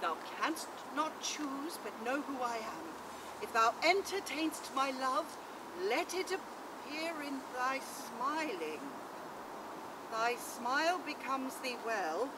Thou canst not choose, but know who I am. If thou entertainst my love, let it appear in thy smiling. Thy smile becomes thee well,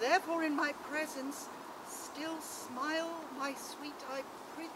therefore in my presence still smile, my sweet, I prithee.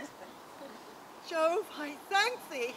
Jove, I thank thee.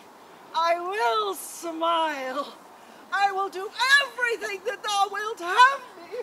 I will smile. I will do everything that thou wilt have me.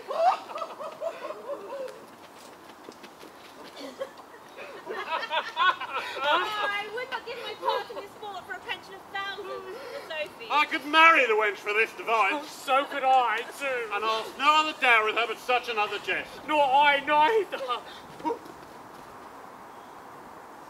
I would not give my part in this sport for a pension of thousands Sophy. I could marry the wench for this device. Oh, so could I, too. and ask no other dower with her but such another jest. Nor I neither.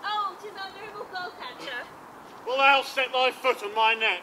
Oh, tis our noble goal catcher. Will thou set thy foot on my neck?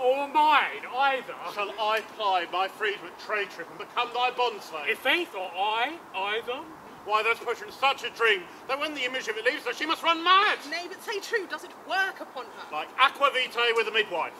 Or mine, either. Shall I ply my freedman trade trip and become thy bondslave? If faith or I, either. Why, those put her in such a dream that when the image of it leaves her, she must run mad, Nay, but say true, does it work upon her? like aqua vitae with a midwife.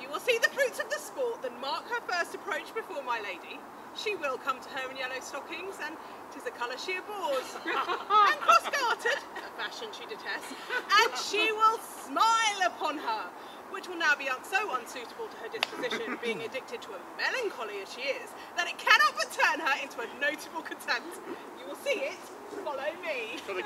You will see the fruits of the sport, then mark her first approach before my lady. She will come to her in yellow stockings, and 'tis a colour she abhors. and cross-gartered, a fashion she detests, and she will smile upon her, which will now be un- so unsuitable to her disposition, being addicted to a melancholy as she is, that it cannot but turn her into a notable contempt. You will see it. Follow me. To the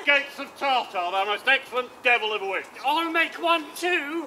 gates of Tartar, thou most excellent devil of a witch. I'll make one too.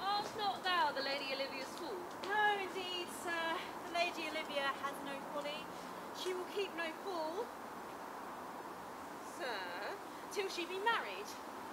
Art not thou the Lady Olivia's fool? No, indeed, sir. The Lady Olivia has no folly. She will keep no fool. Sir, till she be married.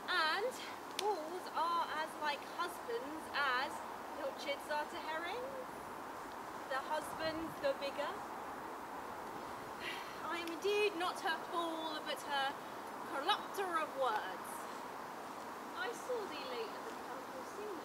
And fools are as like husbands as pilchards are to herrings. The husband the bigger. I am indeed not her fool, but her corrupter of words. I saw thee late at the Orsino.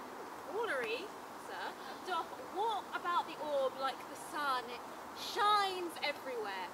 Foolery, sir. Doth what about the orb like the sun? It shines everywhere.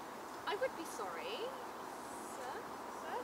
I would be sorry, sir, sir.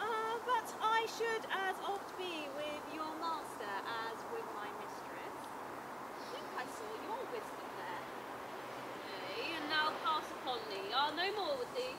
Uh, but I should as oft be with your master as with my mistress. I think I saw your wisdom there. Nay, and now pass upon thee. I'll no more with thee.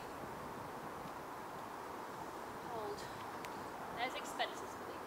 Hold. There's expenses for thee.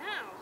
Now,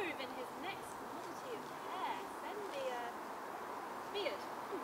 Jove in his next commodity of hair, send me a beard. Hmm.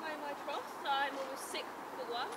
By my troth, I'm almost sick for one,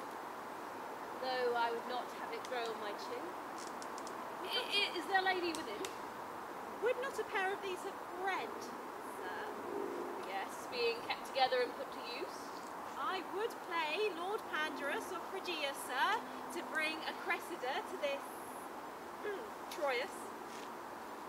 though I would not have it grow on my chin. I- i- is there a lady within? Would not a pair of these have bred, sir? Yes, being kept together and put to use. I would play Lord Pandarus of Phrygia, sir, to bring a Cressida to this hmm, Troilus.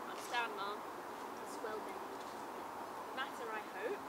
Understand, ma'am. It's well made. The matter, I hope,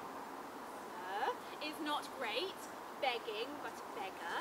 sir, is not great, begging, but a beggar.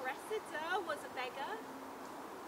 Cressida was a beggar.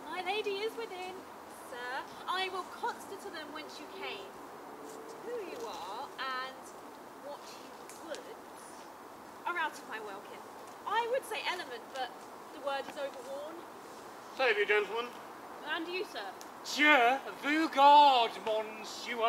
My lady is within, sir. I will consta to them whence you came, who you are, and what you would are out of my welkin. I would say element, but the word is overworn. Save you, gentlemen. And you, sir. Je vous garde, monsieur.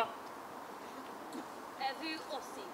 Et vous aussi.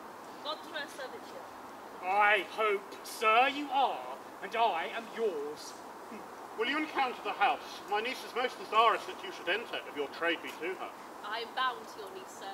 Votre serviteur. I hope, sir, you are, and I am yours. Will you encounter the house? My niece is most desirous that you should enter, if your trade be to her. I am bound to your niece, sir.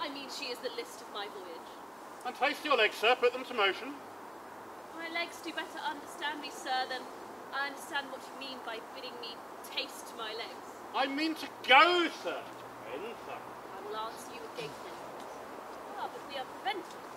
I mean, she is the list of my voyage. And taste your legs, sir, put them to motion. My legs do better understand me, sir, than I understand what you mean by bidding me taste my legs. I mean to go, sir. To enter. I will answer you again. Ah, but we are prevented.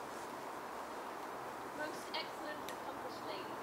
Most excellent, accomplished lady,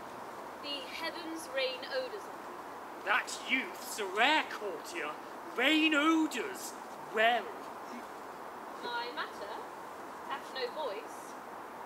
the heavens rain odours on you. That youth's a rare courtier, Rain odours, wary. My matter hath no voice,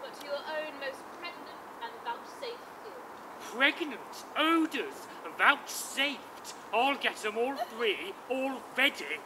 but your own most pregnant and vouchsafed ear. Pregnant odours, vouchsafed. I'll get 'em all three, already.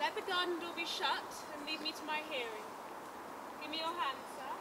Let the garden door be shut and leave me to my hearing. Give me your hand, sir.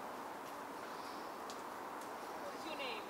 What is your name?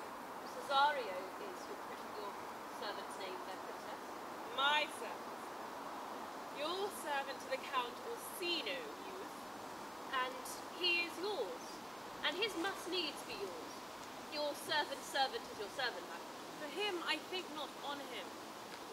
Cesario is your, your servant's name, their princess. My servant. Your servant to the Count Orsino, youth. And he is yours, and his must needs be yours. Your servant's servant is your servant, madam. For him, I think not on him.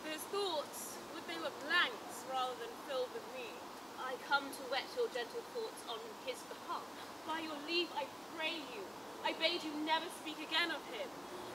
For his thoughts, would they were blanks rather than filled with me. I come to wet your gentle thoughts on his behalf. By your leave, I pray you. I bade you never speak again of him.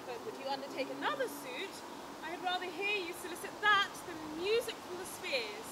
But would you undertake another suit, I had rather hear you solicit that than music from the spheres.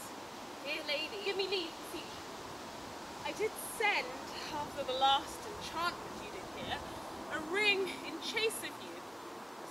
Dear lady, Give me leave to speak. I did send, after the last enchantment you did here, a ring in chase of you.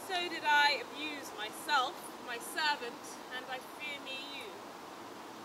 So did I abuse myself, my servant, and I fear me you.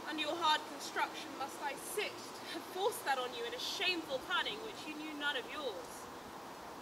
On your hard construction must I sit, to have forced that on you in a shameful cunning which you knew none of yours.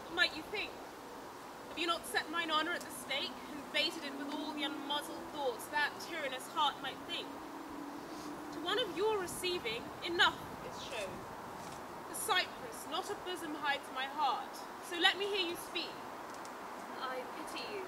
What might you think? Have you not set mine honour at the stake, and baited it with all the unmuzzled thoughts that tyrannous heart might think? To one of your receiving, enough is shown. The cypress, not a bosom hides my heart, so let me hear you speak. I pity you.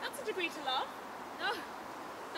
That's a degree to laugh. No,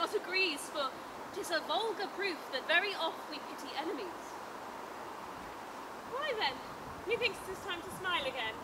not agrees, for 'tis a vulgar proof that very oft we pity enemies. Why then? Methinks 'tis time to smile again.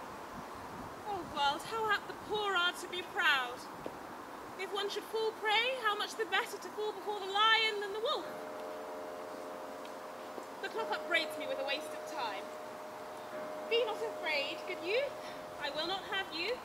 Oh world, how apt the poor are to be proud. If one should fall prey, how much the better to fall before the lion than the wolf. The clock upbraids me with a waste of time. Be not afraid, good youth. I will not have you.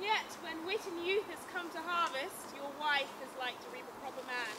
Yet, when wit and youth has come to harvest, your wife is like to reap a proper man.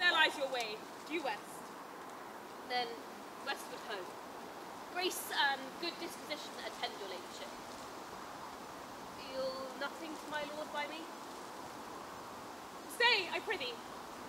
There lies your way, due west. Then westward home. Grace and good disposition attend your ladyship. Feel nothing to my lord by me? Stay, I prithee.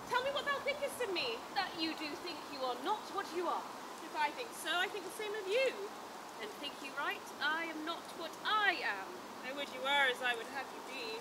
Tell me what thou thinkest of me. That you do think you are not what you are. If I think so, I think the same of you. And think you right, I am not what I am. I would you were as I would have you be.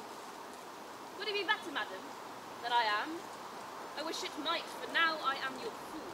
Would it be better, madam, that I am? I wish it might, for now I am your fool.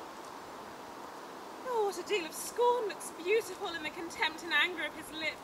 Oh, what a deal of scorn looks beautiful in the contempt and anger of his lip.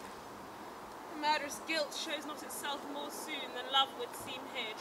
The murderous guilt shows not itself more soon than love would seem hid.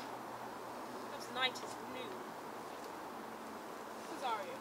Love's night is noon. Cesario,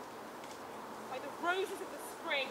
by the roses of the spring,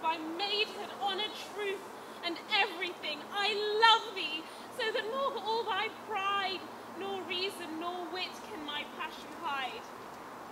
by maidhood, honour, truth, and everything, I love thee, so that nor all thy pride, nor reason, nor wit can my passion hide.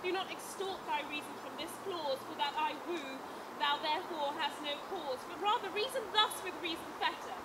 Do not extort thy reason from this clause, for that I woo, thou therefore hast no cause, but rather reason thus with reason better.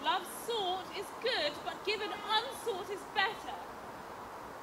Love sought is good, but given unsought is better.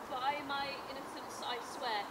By my innocence I swear,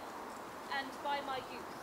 and by my youth.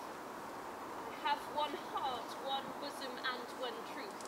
I have one heart, one bosom, and one truth.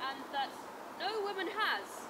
And that no woman has,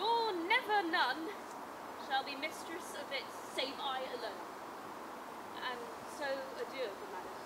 nor never none, shall be mistress of it save I alone. And so adieu, good madam.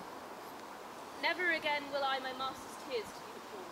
Never again will I my master's tears to you pour.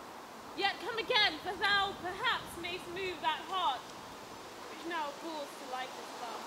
Yet come again, for thou perhaps mayst move that heart, which now abhors to like this love.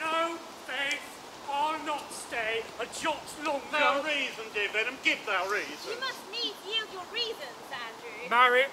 No, Faith, I'll not stay a jot longer. Thou longer. reason, dear Venom, give thou reason. You must needs yield your reasons, Andrew. Mary,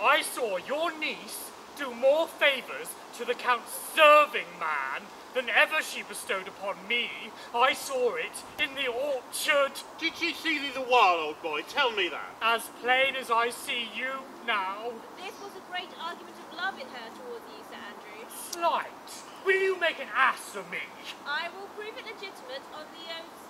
I saw your niece do more favours to the Count's serving man than ever she bestowed upon me. I saw it in the orchard, Did she see thee the while, old boy? Tell me that. as plain as I see you now. This was a great argument of love in her towards you, Sir Andrew. Slight, will you make an ass of me? I will prove it legitimate on the oaths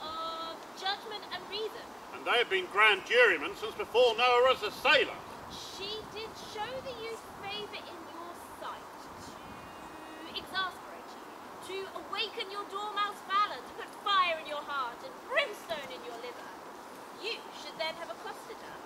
of judgment and reason. And they have been grand jurymen since before Noah was a sailor. She did show the youth favour in your sight to exasperate you, to awaken your dormouse valour, to put fire in your heart and brimstone in your liver. You should then have accosted her,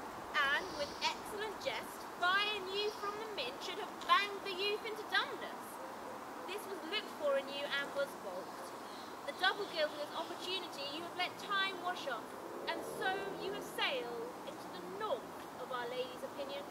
and with excellent jest, fine you from the mint should have banged the youth into dumbness. This was looked for in you and was balked. The double guilt of this opportunity you have let time wash off, and so you have sailed into the north of Our Lady's opinion.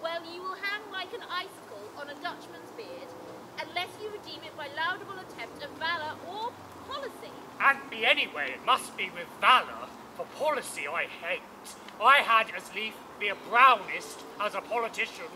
Well, you will hang like an icicle on a Dutchman's beard, unless you redeem it by laudable attempt of valour or policy. And be anyway, it must be with valour, for policy I hate. I had as lief be a brownist as a politician.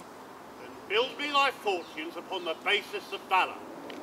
Then build me thy fortunes upon the basis of valour.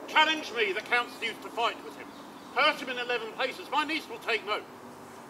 Challenge me, the Count's youth, to fight with him. Hurt him in eleven places, my niece will take note.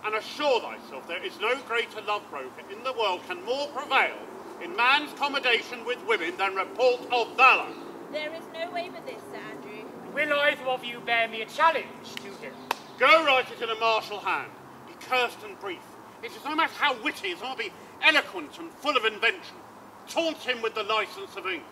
And assure thyself there is no greater love broker in the world can more prevail in man's commendation with women than report of valour. There is no way but this, Sir Andrew. Will either of you bear me a challenge to him? Go write it in a martial hand. Be cursed and brief. It is no matter how witty, it must be eloquent and full of invention. Taunt him with the license of ink.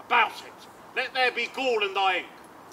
About it. Let there be gall in thy ink.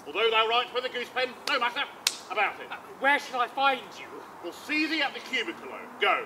Although thou write with a goose pen, no matter. About it. Where shall I find you? We'll see thee at the cubiculo. Oh. Go.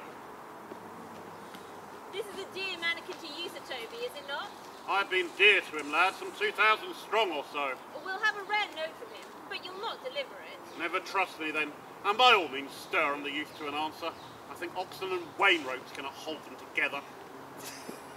This is a dear mannequin to you, Sir Toby, is it not? I've been dear to him, lad, some 2,000 strong or so. We'll have a rare note from him, but you'll not deliver it. Never trust me then. And by all means, stir on the youth to an answer. I think Oxen and Wainwright's gonna hold them together.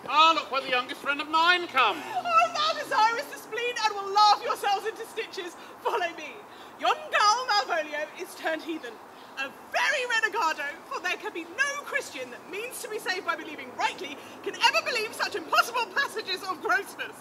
Ah, look where the youngest friend of mine comes. Are thou desirous to spleen and will laugh yourselves into stitches? Follow me. Yon girl Malvolio is turned heathen. A very renegado, for there can be no Christian that means to be saved by believing rightly can ever believe such impossible passages of grossness.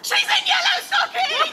She's in yellow stockings!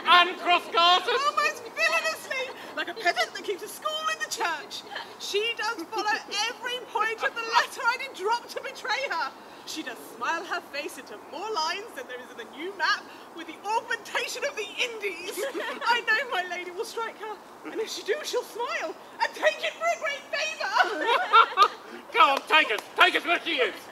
and cross-garters. Almost villainously, like a peasant that keeps a school in the church. She does follow every point of the letter I did drop to betray her. She does smile her face into more lines than there is in the new map with the augmentation of the Indies. I know my lady will strike her, and if she do, she'll smile and take it for a great favour. Come on, take us. Take us where she is.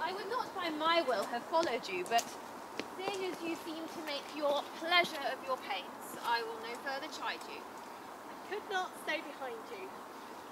I would not by my will have followed you, but seeing as you seem to make your pleasure of your pains, I will no further chide you. I could not stay behind you.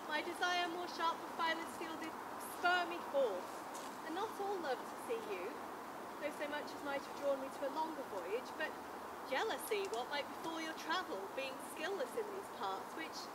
My desire more sharp for violent steel did spur me forth, and not all love to see you, though so much as might have drawn me to a longer voyage, but jealousy what might befall your travel, being skilless in these parts, which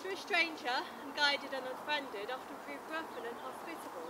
To a stranger, unguided and unfriended, often prove rough and inhospitable.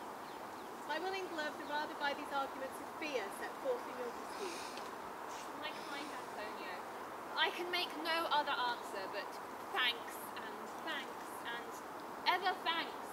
My willing glove are rather by these arguments of fear set forth in your pursuit. My kind Antonio, I can make no other answer but thanks and thanks and ever thanks.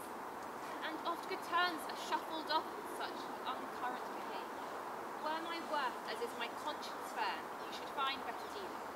And oft good turns are shuffled off with such uncurrent behaviour. Were my worth as is my conscience fair, you should find better dealing.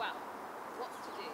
Well, what's to do?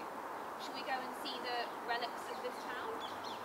Shall we go and see the relics of this town?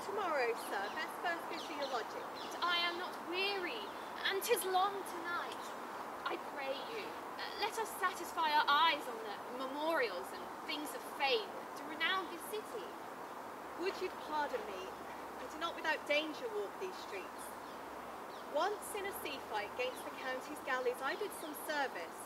Tomorrow, sir, best first go to your lodging. But I am not weary, and 'tis long tonight. I pray you, uh, let us satisfy our eyes on the memorials and things of fame to renown this city. Would you pardon me? Not without danger walk these streets. Once in a sea fight against the county's galleys, I did some service.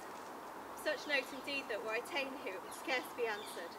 Such note indeed that were I ta'en here, it would scarce be answered.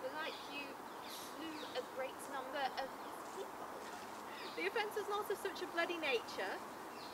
Belike you slew a great number of people. The offence was not of such a bloody nature,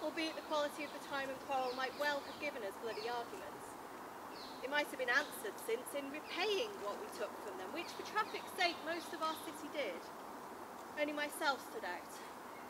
albeit the quality of the time and quarrel might well have given us bloody arguments. It might have been answered since in repaying what we took from them, which for traffic's sake most of our city did. Only myself stood out,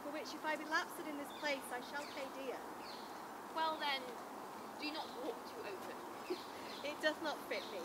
for which if I be lapsed in this place I shall pay dear. Well then, do not walk too open. It doth not fit me.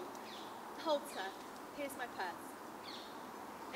Hold, sir, here's my purse.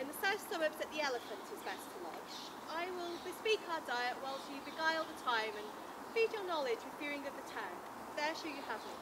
In the south suburbs at the Elephant is best to lodge. I will bespeak our diet whilst you beguile the time and feed your knowledge with viewing of the town. There shall you have me.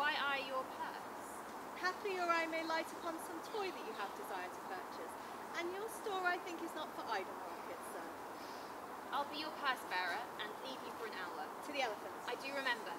Why I your purse? Haply or I may light upon some toy that you have desire to purchase, and your store I think is not for idle markets, sir. I'll be your purse bearer and leave you for an hour. To the Elephant. I do remember.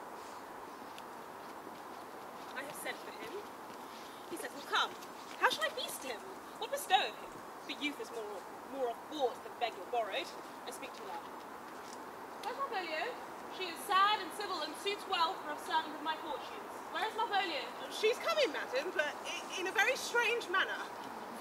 I have sent for him. He says, well come, how shall I feast him? What bestow of him? For youth is more, more of bought than begged or borrowed. I speak to love. Where's Malvolio? She is sad and civil and suits well for a servant of my fortunes. Where is Malvolio? She's coming, madam, but i- in a very strange manner.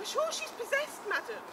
For sure she's possessed, madam.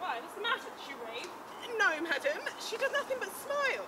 Why, what's the matter? Does she rave? No, madam, she does nothing but smile.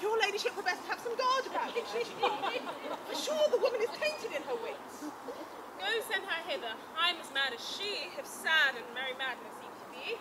Your ladyship were best have some guard about her. For sure the woman is tainted in her wits. Go send her hither. I'm as mad as she, if sad and merry madness seem to be.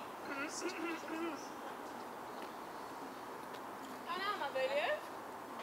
How now, Malvolio?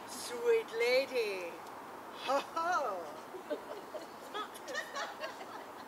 Sweet lady. Ha ha.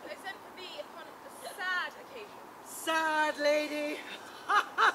I sent for thee upon a sad occasion. Sad lady. I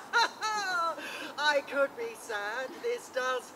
could be sad. This does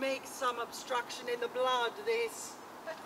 make some obstruction in the blood, this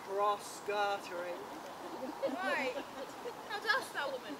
cross gartering. Why? How dost thou, woman?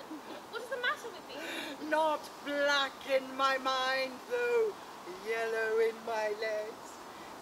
What is the matter with thee? Not black in my mind, though yellow in my legs.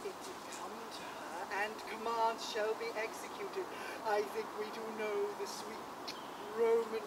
It did come to her, and commands shall be executed. I think we do know the sweet Roman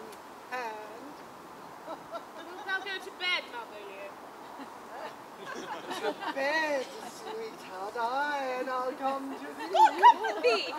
hand. Wilt thou go to bed, Malvolio? To bed, sweetheart, aye, and I'll come to thee. God comfort thee!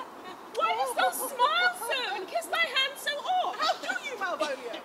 Why dost thou smile so and kiss thy hand so oft? How do you, Malvolio?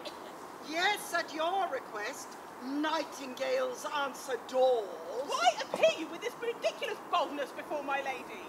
Yes, at your request, nightingales answer doors. Why appear you with this ridiculous boldness before my lady?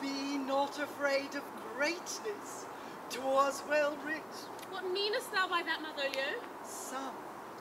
Be not afraid of greatness. 'Twas well writ. What meanest thou by that, Malvolio? Some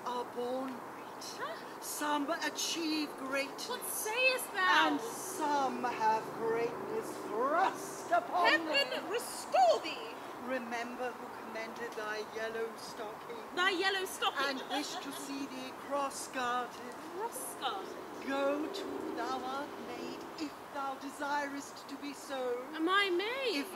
are born great. Huh? Some achieve greatness. What sayest thou? And some have greatness thrust upon Heaven them. restore thee! Remember who commended thy yellow stocking, Thy yellow stocking. and wish to see thee cross-gartered. Cross-gartered. Go to, thou art made, if thou desirest to be so. Am I maid? If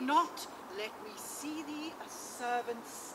not, let me see thee a servant still.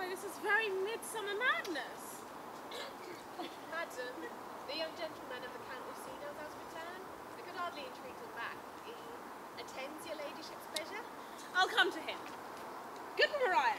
Why, this is very midsummer madness. Madam, the young gentleman of the Count of Orsino's has returned. I could hardly entreat him back. He attends your ladyship's pleasure. I'll come to him. Good Maria,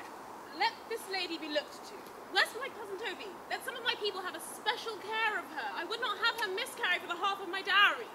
let this lady be looked to. Where's my cousin Toby? Let some of my people have a special care of her. I would not have her miscarry for the half of my dowry.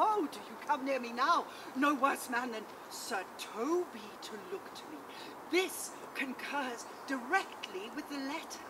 Oh, do you come near me now? No worse man than Sir Toby to look to me. This concurs directly with the letter.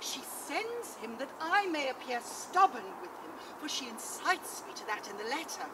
She sends him that I may appear stubborn with him, for she incites me to that in the letter.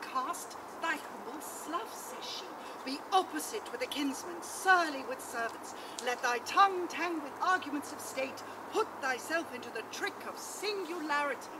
Cast thy humble slough, says she. Be opposite with a kinsman, surly with servants. Let thy tongue tang with arguments of state. Put thyself into the trick of singularity.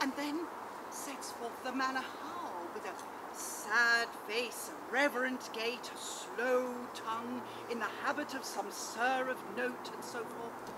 And then sets forth the manner how, with a sad face, a reverent gait, a slow tongue, in the habit of some sir of note, and so forth.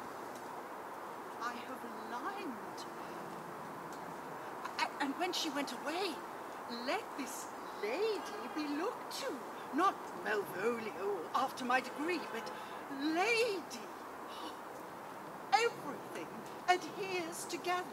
I have limed her. And when she went away, let this lady be looked to, not Malvolio after my degree, but lady. Everything adheres together,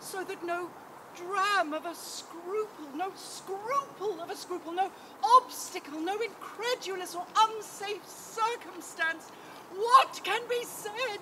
so that no dram of a scruple, no scruple of a scruple, no obstacle, no incredulous or unsafe circumstance, what can be said?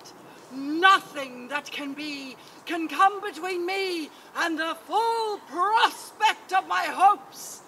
Nothing that can be can come between me and the full prospect of my hopes.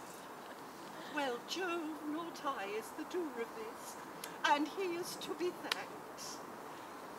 Well, Jove, not I, is the doer of this, and he is to be thanked.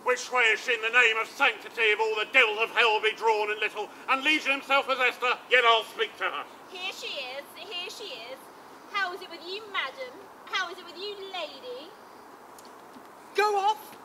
Which way is she in the name of sanctity of all the devils of hell be drawn in little, and Legion himself possessed her, yet I'll speak to her. Here she is, here she is. How is it with you, madam? How is it with you, lady? Go off,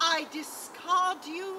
I discard you.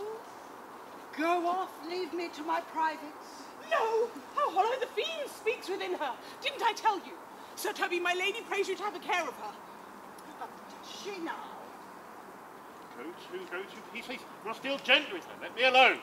Go off, leave me to my privates. No! How hollow the fiend speaks within her! Didn't I tell you? Sir Toby, my lady prays you to have a care of her. But she now. Go to, go to, peace, peace. Must deal gently with her. Let me alone.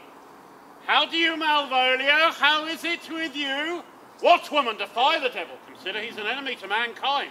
How do you, Malvolio? How is it with you? What woman defy the devil? Consider he's an enemy to mankind.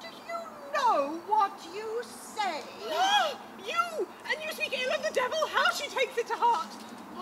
Do you know what you say? you! And you speak ill of the devil? How she takes it to heart!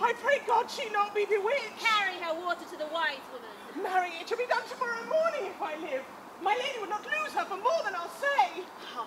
I pray God she not be bewitched. Carry her water to the wise woman. Marry, it shall be done tomorrow morning if I live. My lady would not lose her for more than I'll say. Oh, How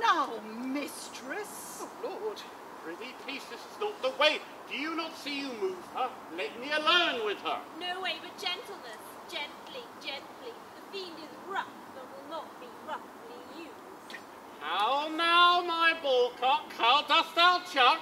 now, mistress? Oh, Lord. Prithee, peace, this is not the way. Do you not see you move her? Let me alone with her. No way but gentleness. Gently, gently. The fiend is rough and will not be roughly used. How now, my bullcock? How dost thou chuck?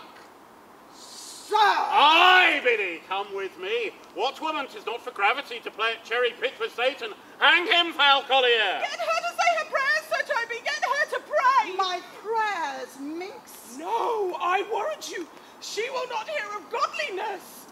Sir! Aye, Biddy, come with me. What woman, 'tis not for gravity to play at cherry pit with Satan. Hang him, foul collier. Get her to say her prayers, Sir Toby. Get her to pray. My prayers, minx. No, I warrant you, she will not hear of godliness.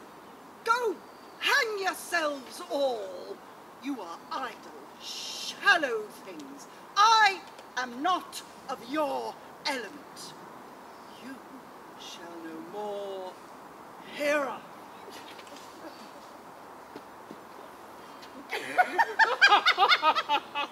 Go, hang yourselves all. You are idle, shallow things. I am not of your element. You shall no more hereafter.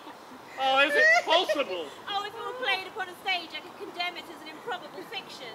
Oh, is it possible? Oh, if it were played upon a stage, I could condemn it as an improbable fiction.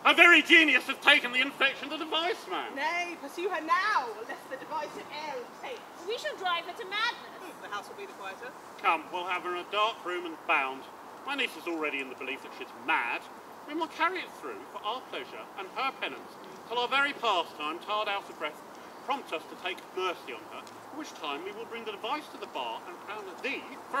A very genius has taken the infection to the vice man. Nay, pursue her now, lest the divisive air take. We shall drive her to madness. Hmm, the house will be the quieter. Come, we'll have her in a dark room and bound. My niece is already in the belief that she's mad. We will carry it through for our pleasure and her penance till our very pastime, tired out of breath, prompt us to take mercy on her, at which time we will bring the device to the bar and crown thee for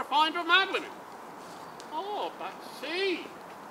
a finder of mad women. Oh, but see,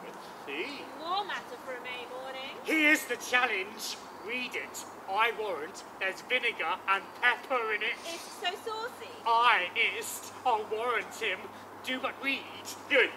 but see. More matter for a May morning. Here's the challenge. Read it. I warrant there's vinegar and pepper in it. It's so saucy. I ist. I'll warrant him. Do but read. Good.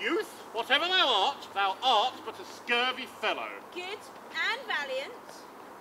Youth, whatever thou art, thou art but a scurvy fellow. Good and valiant.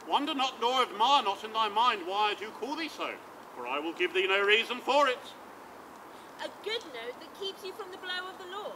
Wonder not nor admire not in thy mind why I do call thee so, for I will give thee no reason for it. A good note that keeps you from the blow of the law.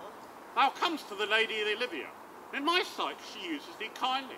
Thou comest to the Lady Olivia. In my sight she uses thee kindly,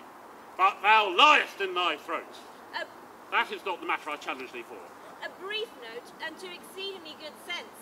but thou liest in thy throat. A, That is not the matter I challenge thee for. a brief note and to exceedingly good sense.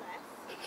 Less.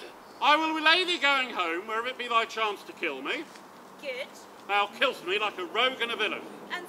I will relay thee going home, wherever it be thy chance to kill me. Good. Thou killst me like a rogue and a villain. And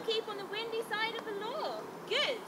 still keep on the windy side of the law. Good.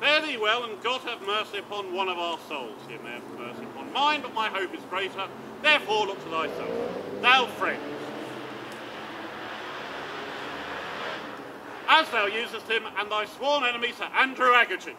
Fare thee well, and God have mercy upon one of our souls. He may have mercy upon mine, but my hope is greater. Therefore look to thyself. Thou friend. As thou usest him, and thy sworn enemy Sir Andrew Aguecheek.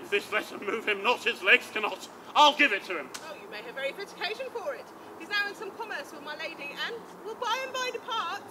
If this letter move him not, his legs cannot. I'll give it to him. Oh, you may have very fit occasion for it. He's now in some commerce with my lady, and will by and by depart.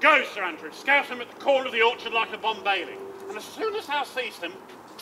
Go, Sir Andrew, scout him at the corner of the orchard like a Bombay. And as soon as thou seest him,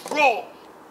draw.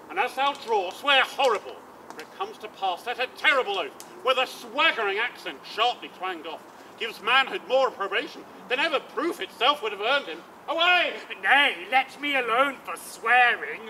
And as thou draw, swear horrible. For it comes to pass that a terrible oath, with a swaggering accent sharply twanged off, gives manhood more approbation than ever proof itself would have earned him. Away! Nay, let me alone for swearing.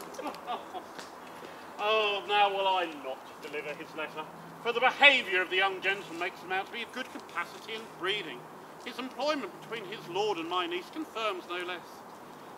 oh, now will I not deliver his letter, for the behaviour of the young gentleman makes him out to be of good capacity and breeding. His employment between his lord and my niece confirms no less.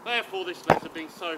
Therefore, this letter being so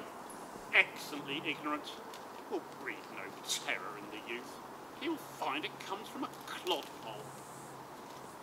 excellently ignorant will breed no terror in the youth. He will find it comes from a clodpole.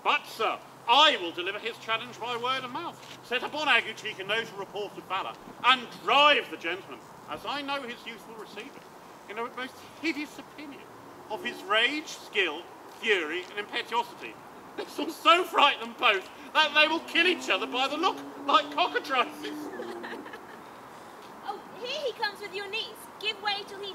But, sir, I will deliver his challenge by word of mouth, set upon Aguecheek a of report of valour, and drive the gentleman, as I know his youth will receive it, in a most hideous opinion of his rage, skill, fury, and impetuosity. This will so frighten them both that they will kill each other by the look, like cockatrices. oh, here he comes with your niece. Give way till he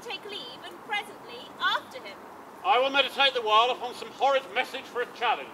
take leave, and presently after him. I will meditate the while upon some horrid message for a challenge.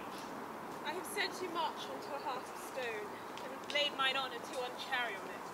I have said too much unto a heart of stone, and laid mine honour too unchary on it.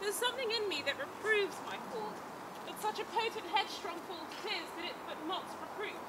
There's something in me that reproves my fault, but such a potent headstrong fault it is that it but mots reproof.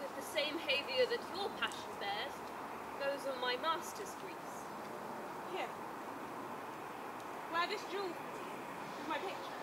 With the same behaviour that your passion bears, goes on my master's griefs. Here. Wear this jewel with my picture.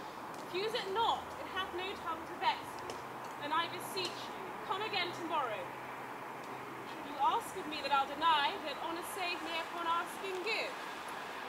Fuse it not, it hath no tongue to vex and I beseech you, come again tomorrow, you ask of me that I'll deny, that honour save me upon asking give.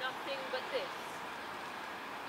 Nothing but this.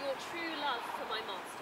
Your true love for my master.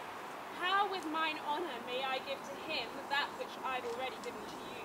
How with mine honour may I give to him that which I've already given to you?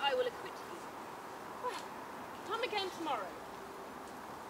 I will acquit you. Well, come again tomorrow.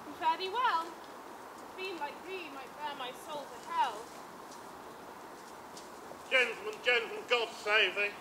And fare thee well. A fiend like thee might bear my soul to hell. Gentlemen, gentlemen, God save thee.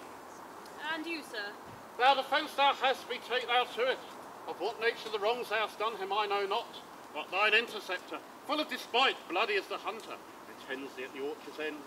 And you, sir. Thou defence thou hast, betake thou to it. Of what nature the wrongs thou hast done him I know not. But thine interceptor, full of despite, bloody as the hunter, attends thee at the orchard's end.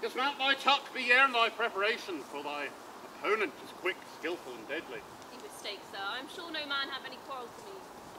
Dismount thy tuck, be ere in thy preparation, for thy opponent is quick, skilful, and deadly. You mistake, sir. I'm sure no man have any quarrel for me.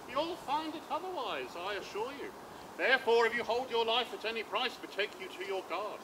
You'll find it otherwise, I assure you. Therefore, if you hold your life at any price, betake you to your guard,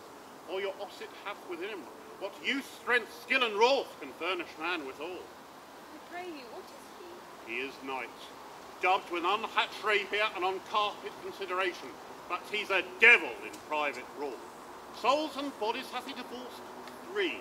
or your osset hath within him what youth, strength, skill, and wrath can furnish man withal. I pray you, what is he? He is knight, dubbed with unhatched rapier and on carpet consideration, but he's a devil in private rule. Souls and bodies hath he divorced three,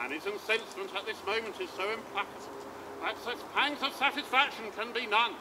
and his incensement at this moment is so implacable that such pangs of satisfaction can be none,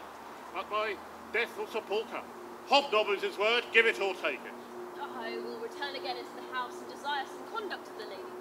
but by death or sepulchre. Hobnob is his word, give it or take it. I will return again into the house and desire some conduct of the lady.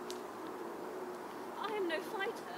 I am no fighter.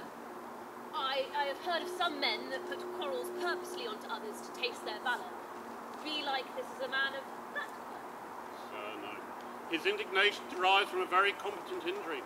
I, I have heard of some men that put quarrels purposely onto others to taste their valour. Be like this is a man of. His indignation derives from a very competent injury.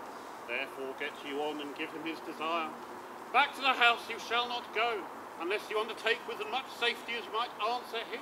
Therefore get you on and give him his desire. Back to the house you shall not go, unless you undertake with as much safety as might answer him.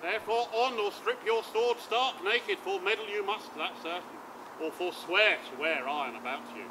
Therefore on or strip your sword stark naked, for meddle you must, that's certain, or forswear to wear iron about you.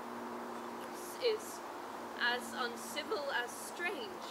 This is as uncivil as strange.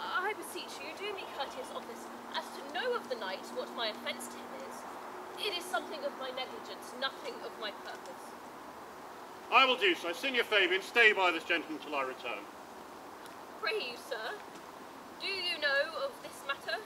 I beseech you, do me courteous office, as to know of the knight what my offence to him. It is something of my negligence, nothing of my purpose. I will do so. Signior Fabian, stay by this gentleman till I return. Pray you, sir, do you know of this matter?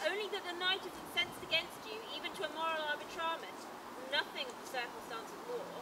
Only that the knight is incensed against you, even to a moral arbitrament. Nothing of the circumstances more.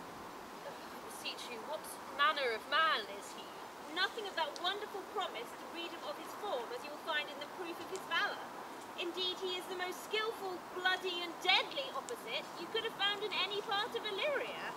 I beseech you, what manner of man is he? Nothing of that wonderful promise to read him of his form, as you will find in the proof of his valour. Indeed, he is the most skillful, bloody, and deadly opposite you could have found in any part of Illyria.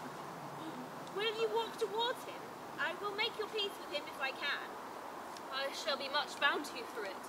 Will you walk towards him? I will make your peace with him if I can. I shall be much bound to you for it.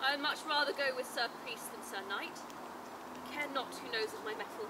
I would much rather go with Sir Priest than Sir Knight. I Care not who knows of my mettle.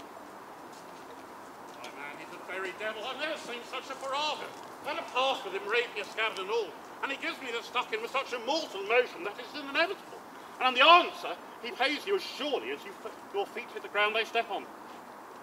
My man, he's a very devil. I've never seen such a firago. Let a pass with him, rapier, scabbard and all, and he gives me the stuck in with such a mortal motion that it's inevitable. And the answer, he pays you as surely as you your feet hit the ground they step on.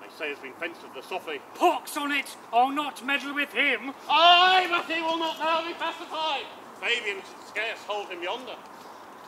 They say has been fenced of the Sophy. Pox on it! I'll not meddle with him. Aye, but he will not now be pacified. Fabian should scarce hold him yonder.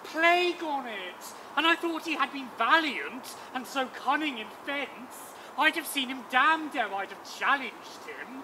plague on it. And I thought he had been valiant and so cunning in fence. I'd have seen him damned ere I'd have challenged him.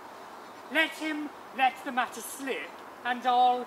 Let him let the matter slip, and I'll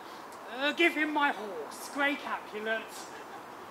uh, give him my horse, Grey Capilet.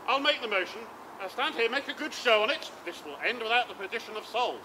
I'll make the motion. Uh, stand here, make a good show on it. This will end without the perdition of souls.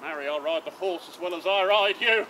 Marry, I'll ride the horse as well as I ride you.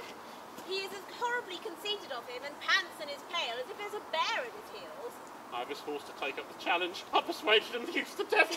He is as horribly conceited of him and pants in his pail as if there's a bear at his heels. I've his horse to take up the challenge. I persuaded him to use the devil.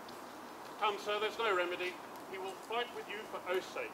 Come, sir, there's no remedy. He will fight with you for oath's sake.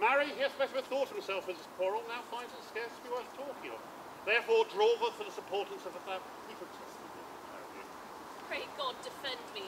Marry, he has better bethought himself of his quarrel, now finds it scarce to be worth talking of. Therefore, draw for the supportance of the family. He terribly. Pray God defend me.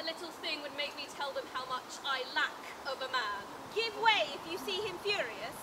A little thing would make me tell them how much I lack of a man. Give way if you see him furious.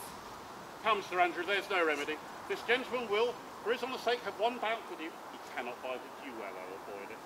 Come, Sir Andrew, there's no remedy. This gentleman will, for his honour's sake, have one bout with you. He cannot buy the duello, avoid it.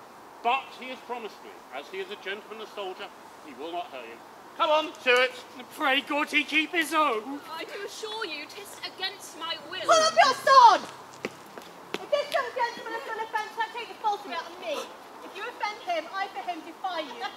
But he has promised me, as he is a gentleman and a soldier, he will not hurt you. Come on, to it. Pray God he keep his own. I do assure you, you, 'tis against my will. Pull up your sword! If this young gentleman has done offence, I take the fault out of me. You offend him, I for him defy you.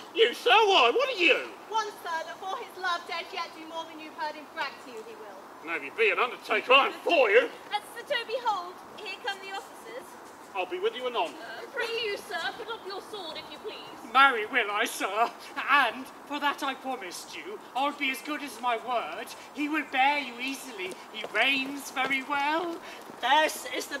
You, sir, why? What are you? One, sir, that for his love dares yet do more than you've heard him brag to you, he will. Now, if you be an undertaker, I'm for you. As Sir Toby hold, here come the officers. I'll be with you anon. Uh, pray you, sir, put up your sword if you please. Marry will I, sir, and for that I promised you, I'll be as good as my word. He will bear you easily. He reigns very well. This is the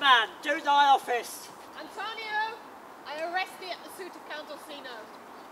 man. Do thy office. Antonio, I arrest thee at the suit of Count Orsino.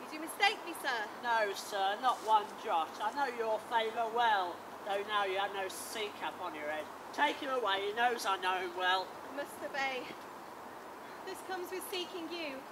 Did You mistake me, sir. No, sir, not one jot. I know your favour well, though now you have no sea cap on your head. Take him away. He knows I know him well. I must obey. This comes with seeking you,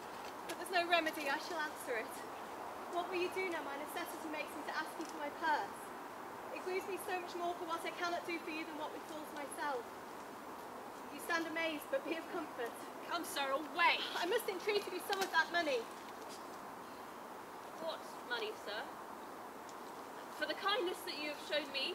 but there's no remedy. I shall answer it. What will you do now? My necessity makes me to ask you for my purse. It grieves me so much more for what I cannot do for you than what befalls myself. You stand amazed, but be of comfort. Come, sir, away. I must entreat you some of that money. What money, sir? For the kindness that you have shown me,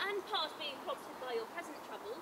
and part being prompted by your present trouble,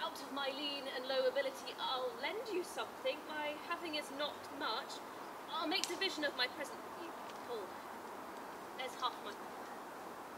out of my lean and low ability, I'll lend you something. My having is not much. I'll make division of my present with you. Hold. There's half my.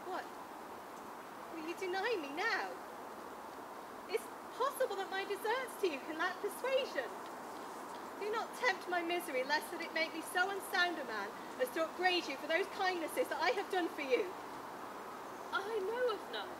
What? Will you deny me now? Possible that my deserts to you can lack persuasion. Do not tempt my misery, lest that it make me so unsound a man as to upbraid you for those kindnesses that I have done for you. I know of none.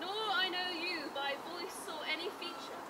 Nor I know you by voice or any feature.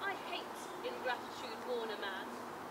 I hate ingratitude more in a man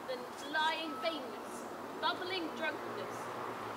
than lying vainness, bubbling drunkenness,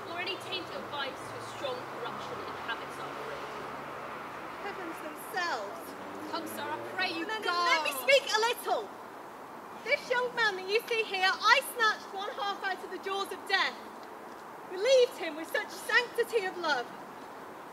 or any taint of vice whose strong corruption and great. Heavens themselves. Come, sir, I pray you No, no, go. let me speak a little. This young man that you see here, I snatched one half out of the jaws of death. Relieved him with such sanctity of love.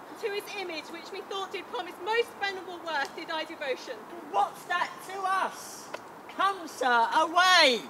And to his image, which methought did promise most venerable worth, did I devotion. What's that to us? Come, sir, away.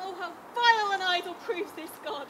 Oh, how vile and idle proves this God.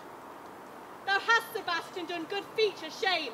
Thou hast, Sebastian, done good feature shame.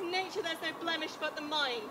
In nature there's no blemish but the mind.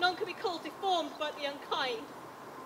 None can be called deformed but the unkind.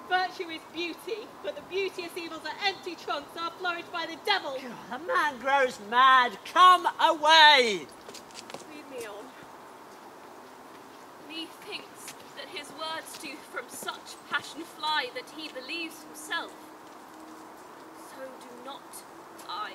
Virtue is beauty, but the beauteous evils are empty trunks, are flourished by the devil. The man grows mad. Come away. Lead me on. Methinks that his words do from such passion fly that he believes himself. So do not I.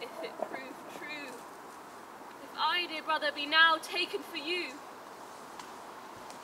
If it prove true, if I, dear brother, be now taken for you,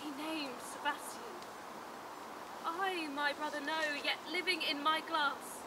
he named Sebastian. I, my brother, know, yet living in my glass.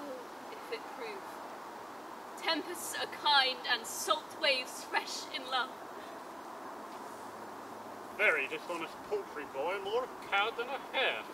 Oh, if it prove. Tempests are kind and salt waves fresh in love. Very dishonest paltry boy, more a coward than a hare.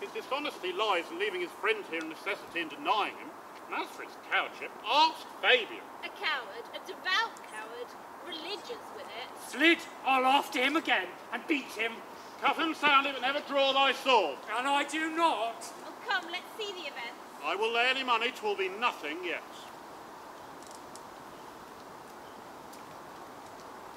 His dishonesty lies in leaving his friend here in necessity and denying him. And as for his cowardship, ask Fabian. A coward, a devout coward, religious with it. Slid, I'll after him again and beat him. Cuff him soundly, but never draw thy sword. And I do not. Oh, come, let's see the event. I will lay any money, 'twill be nothing yet.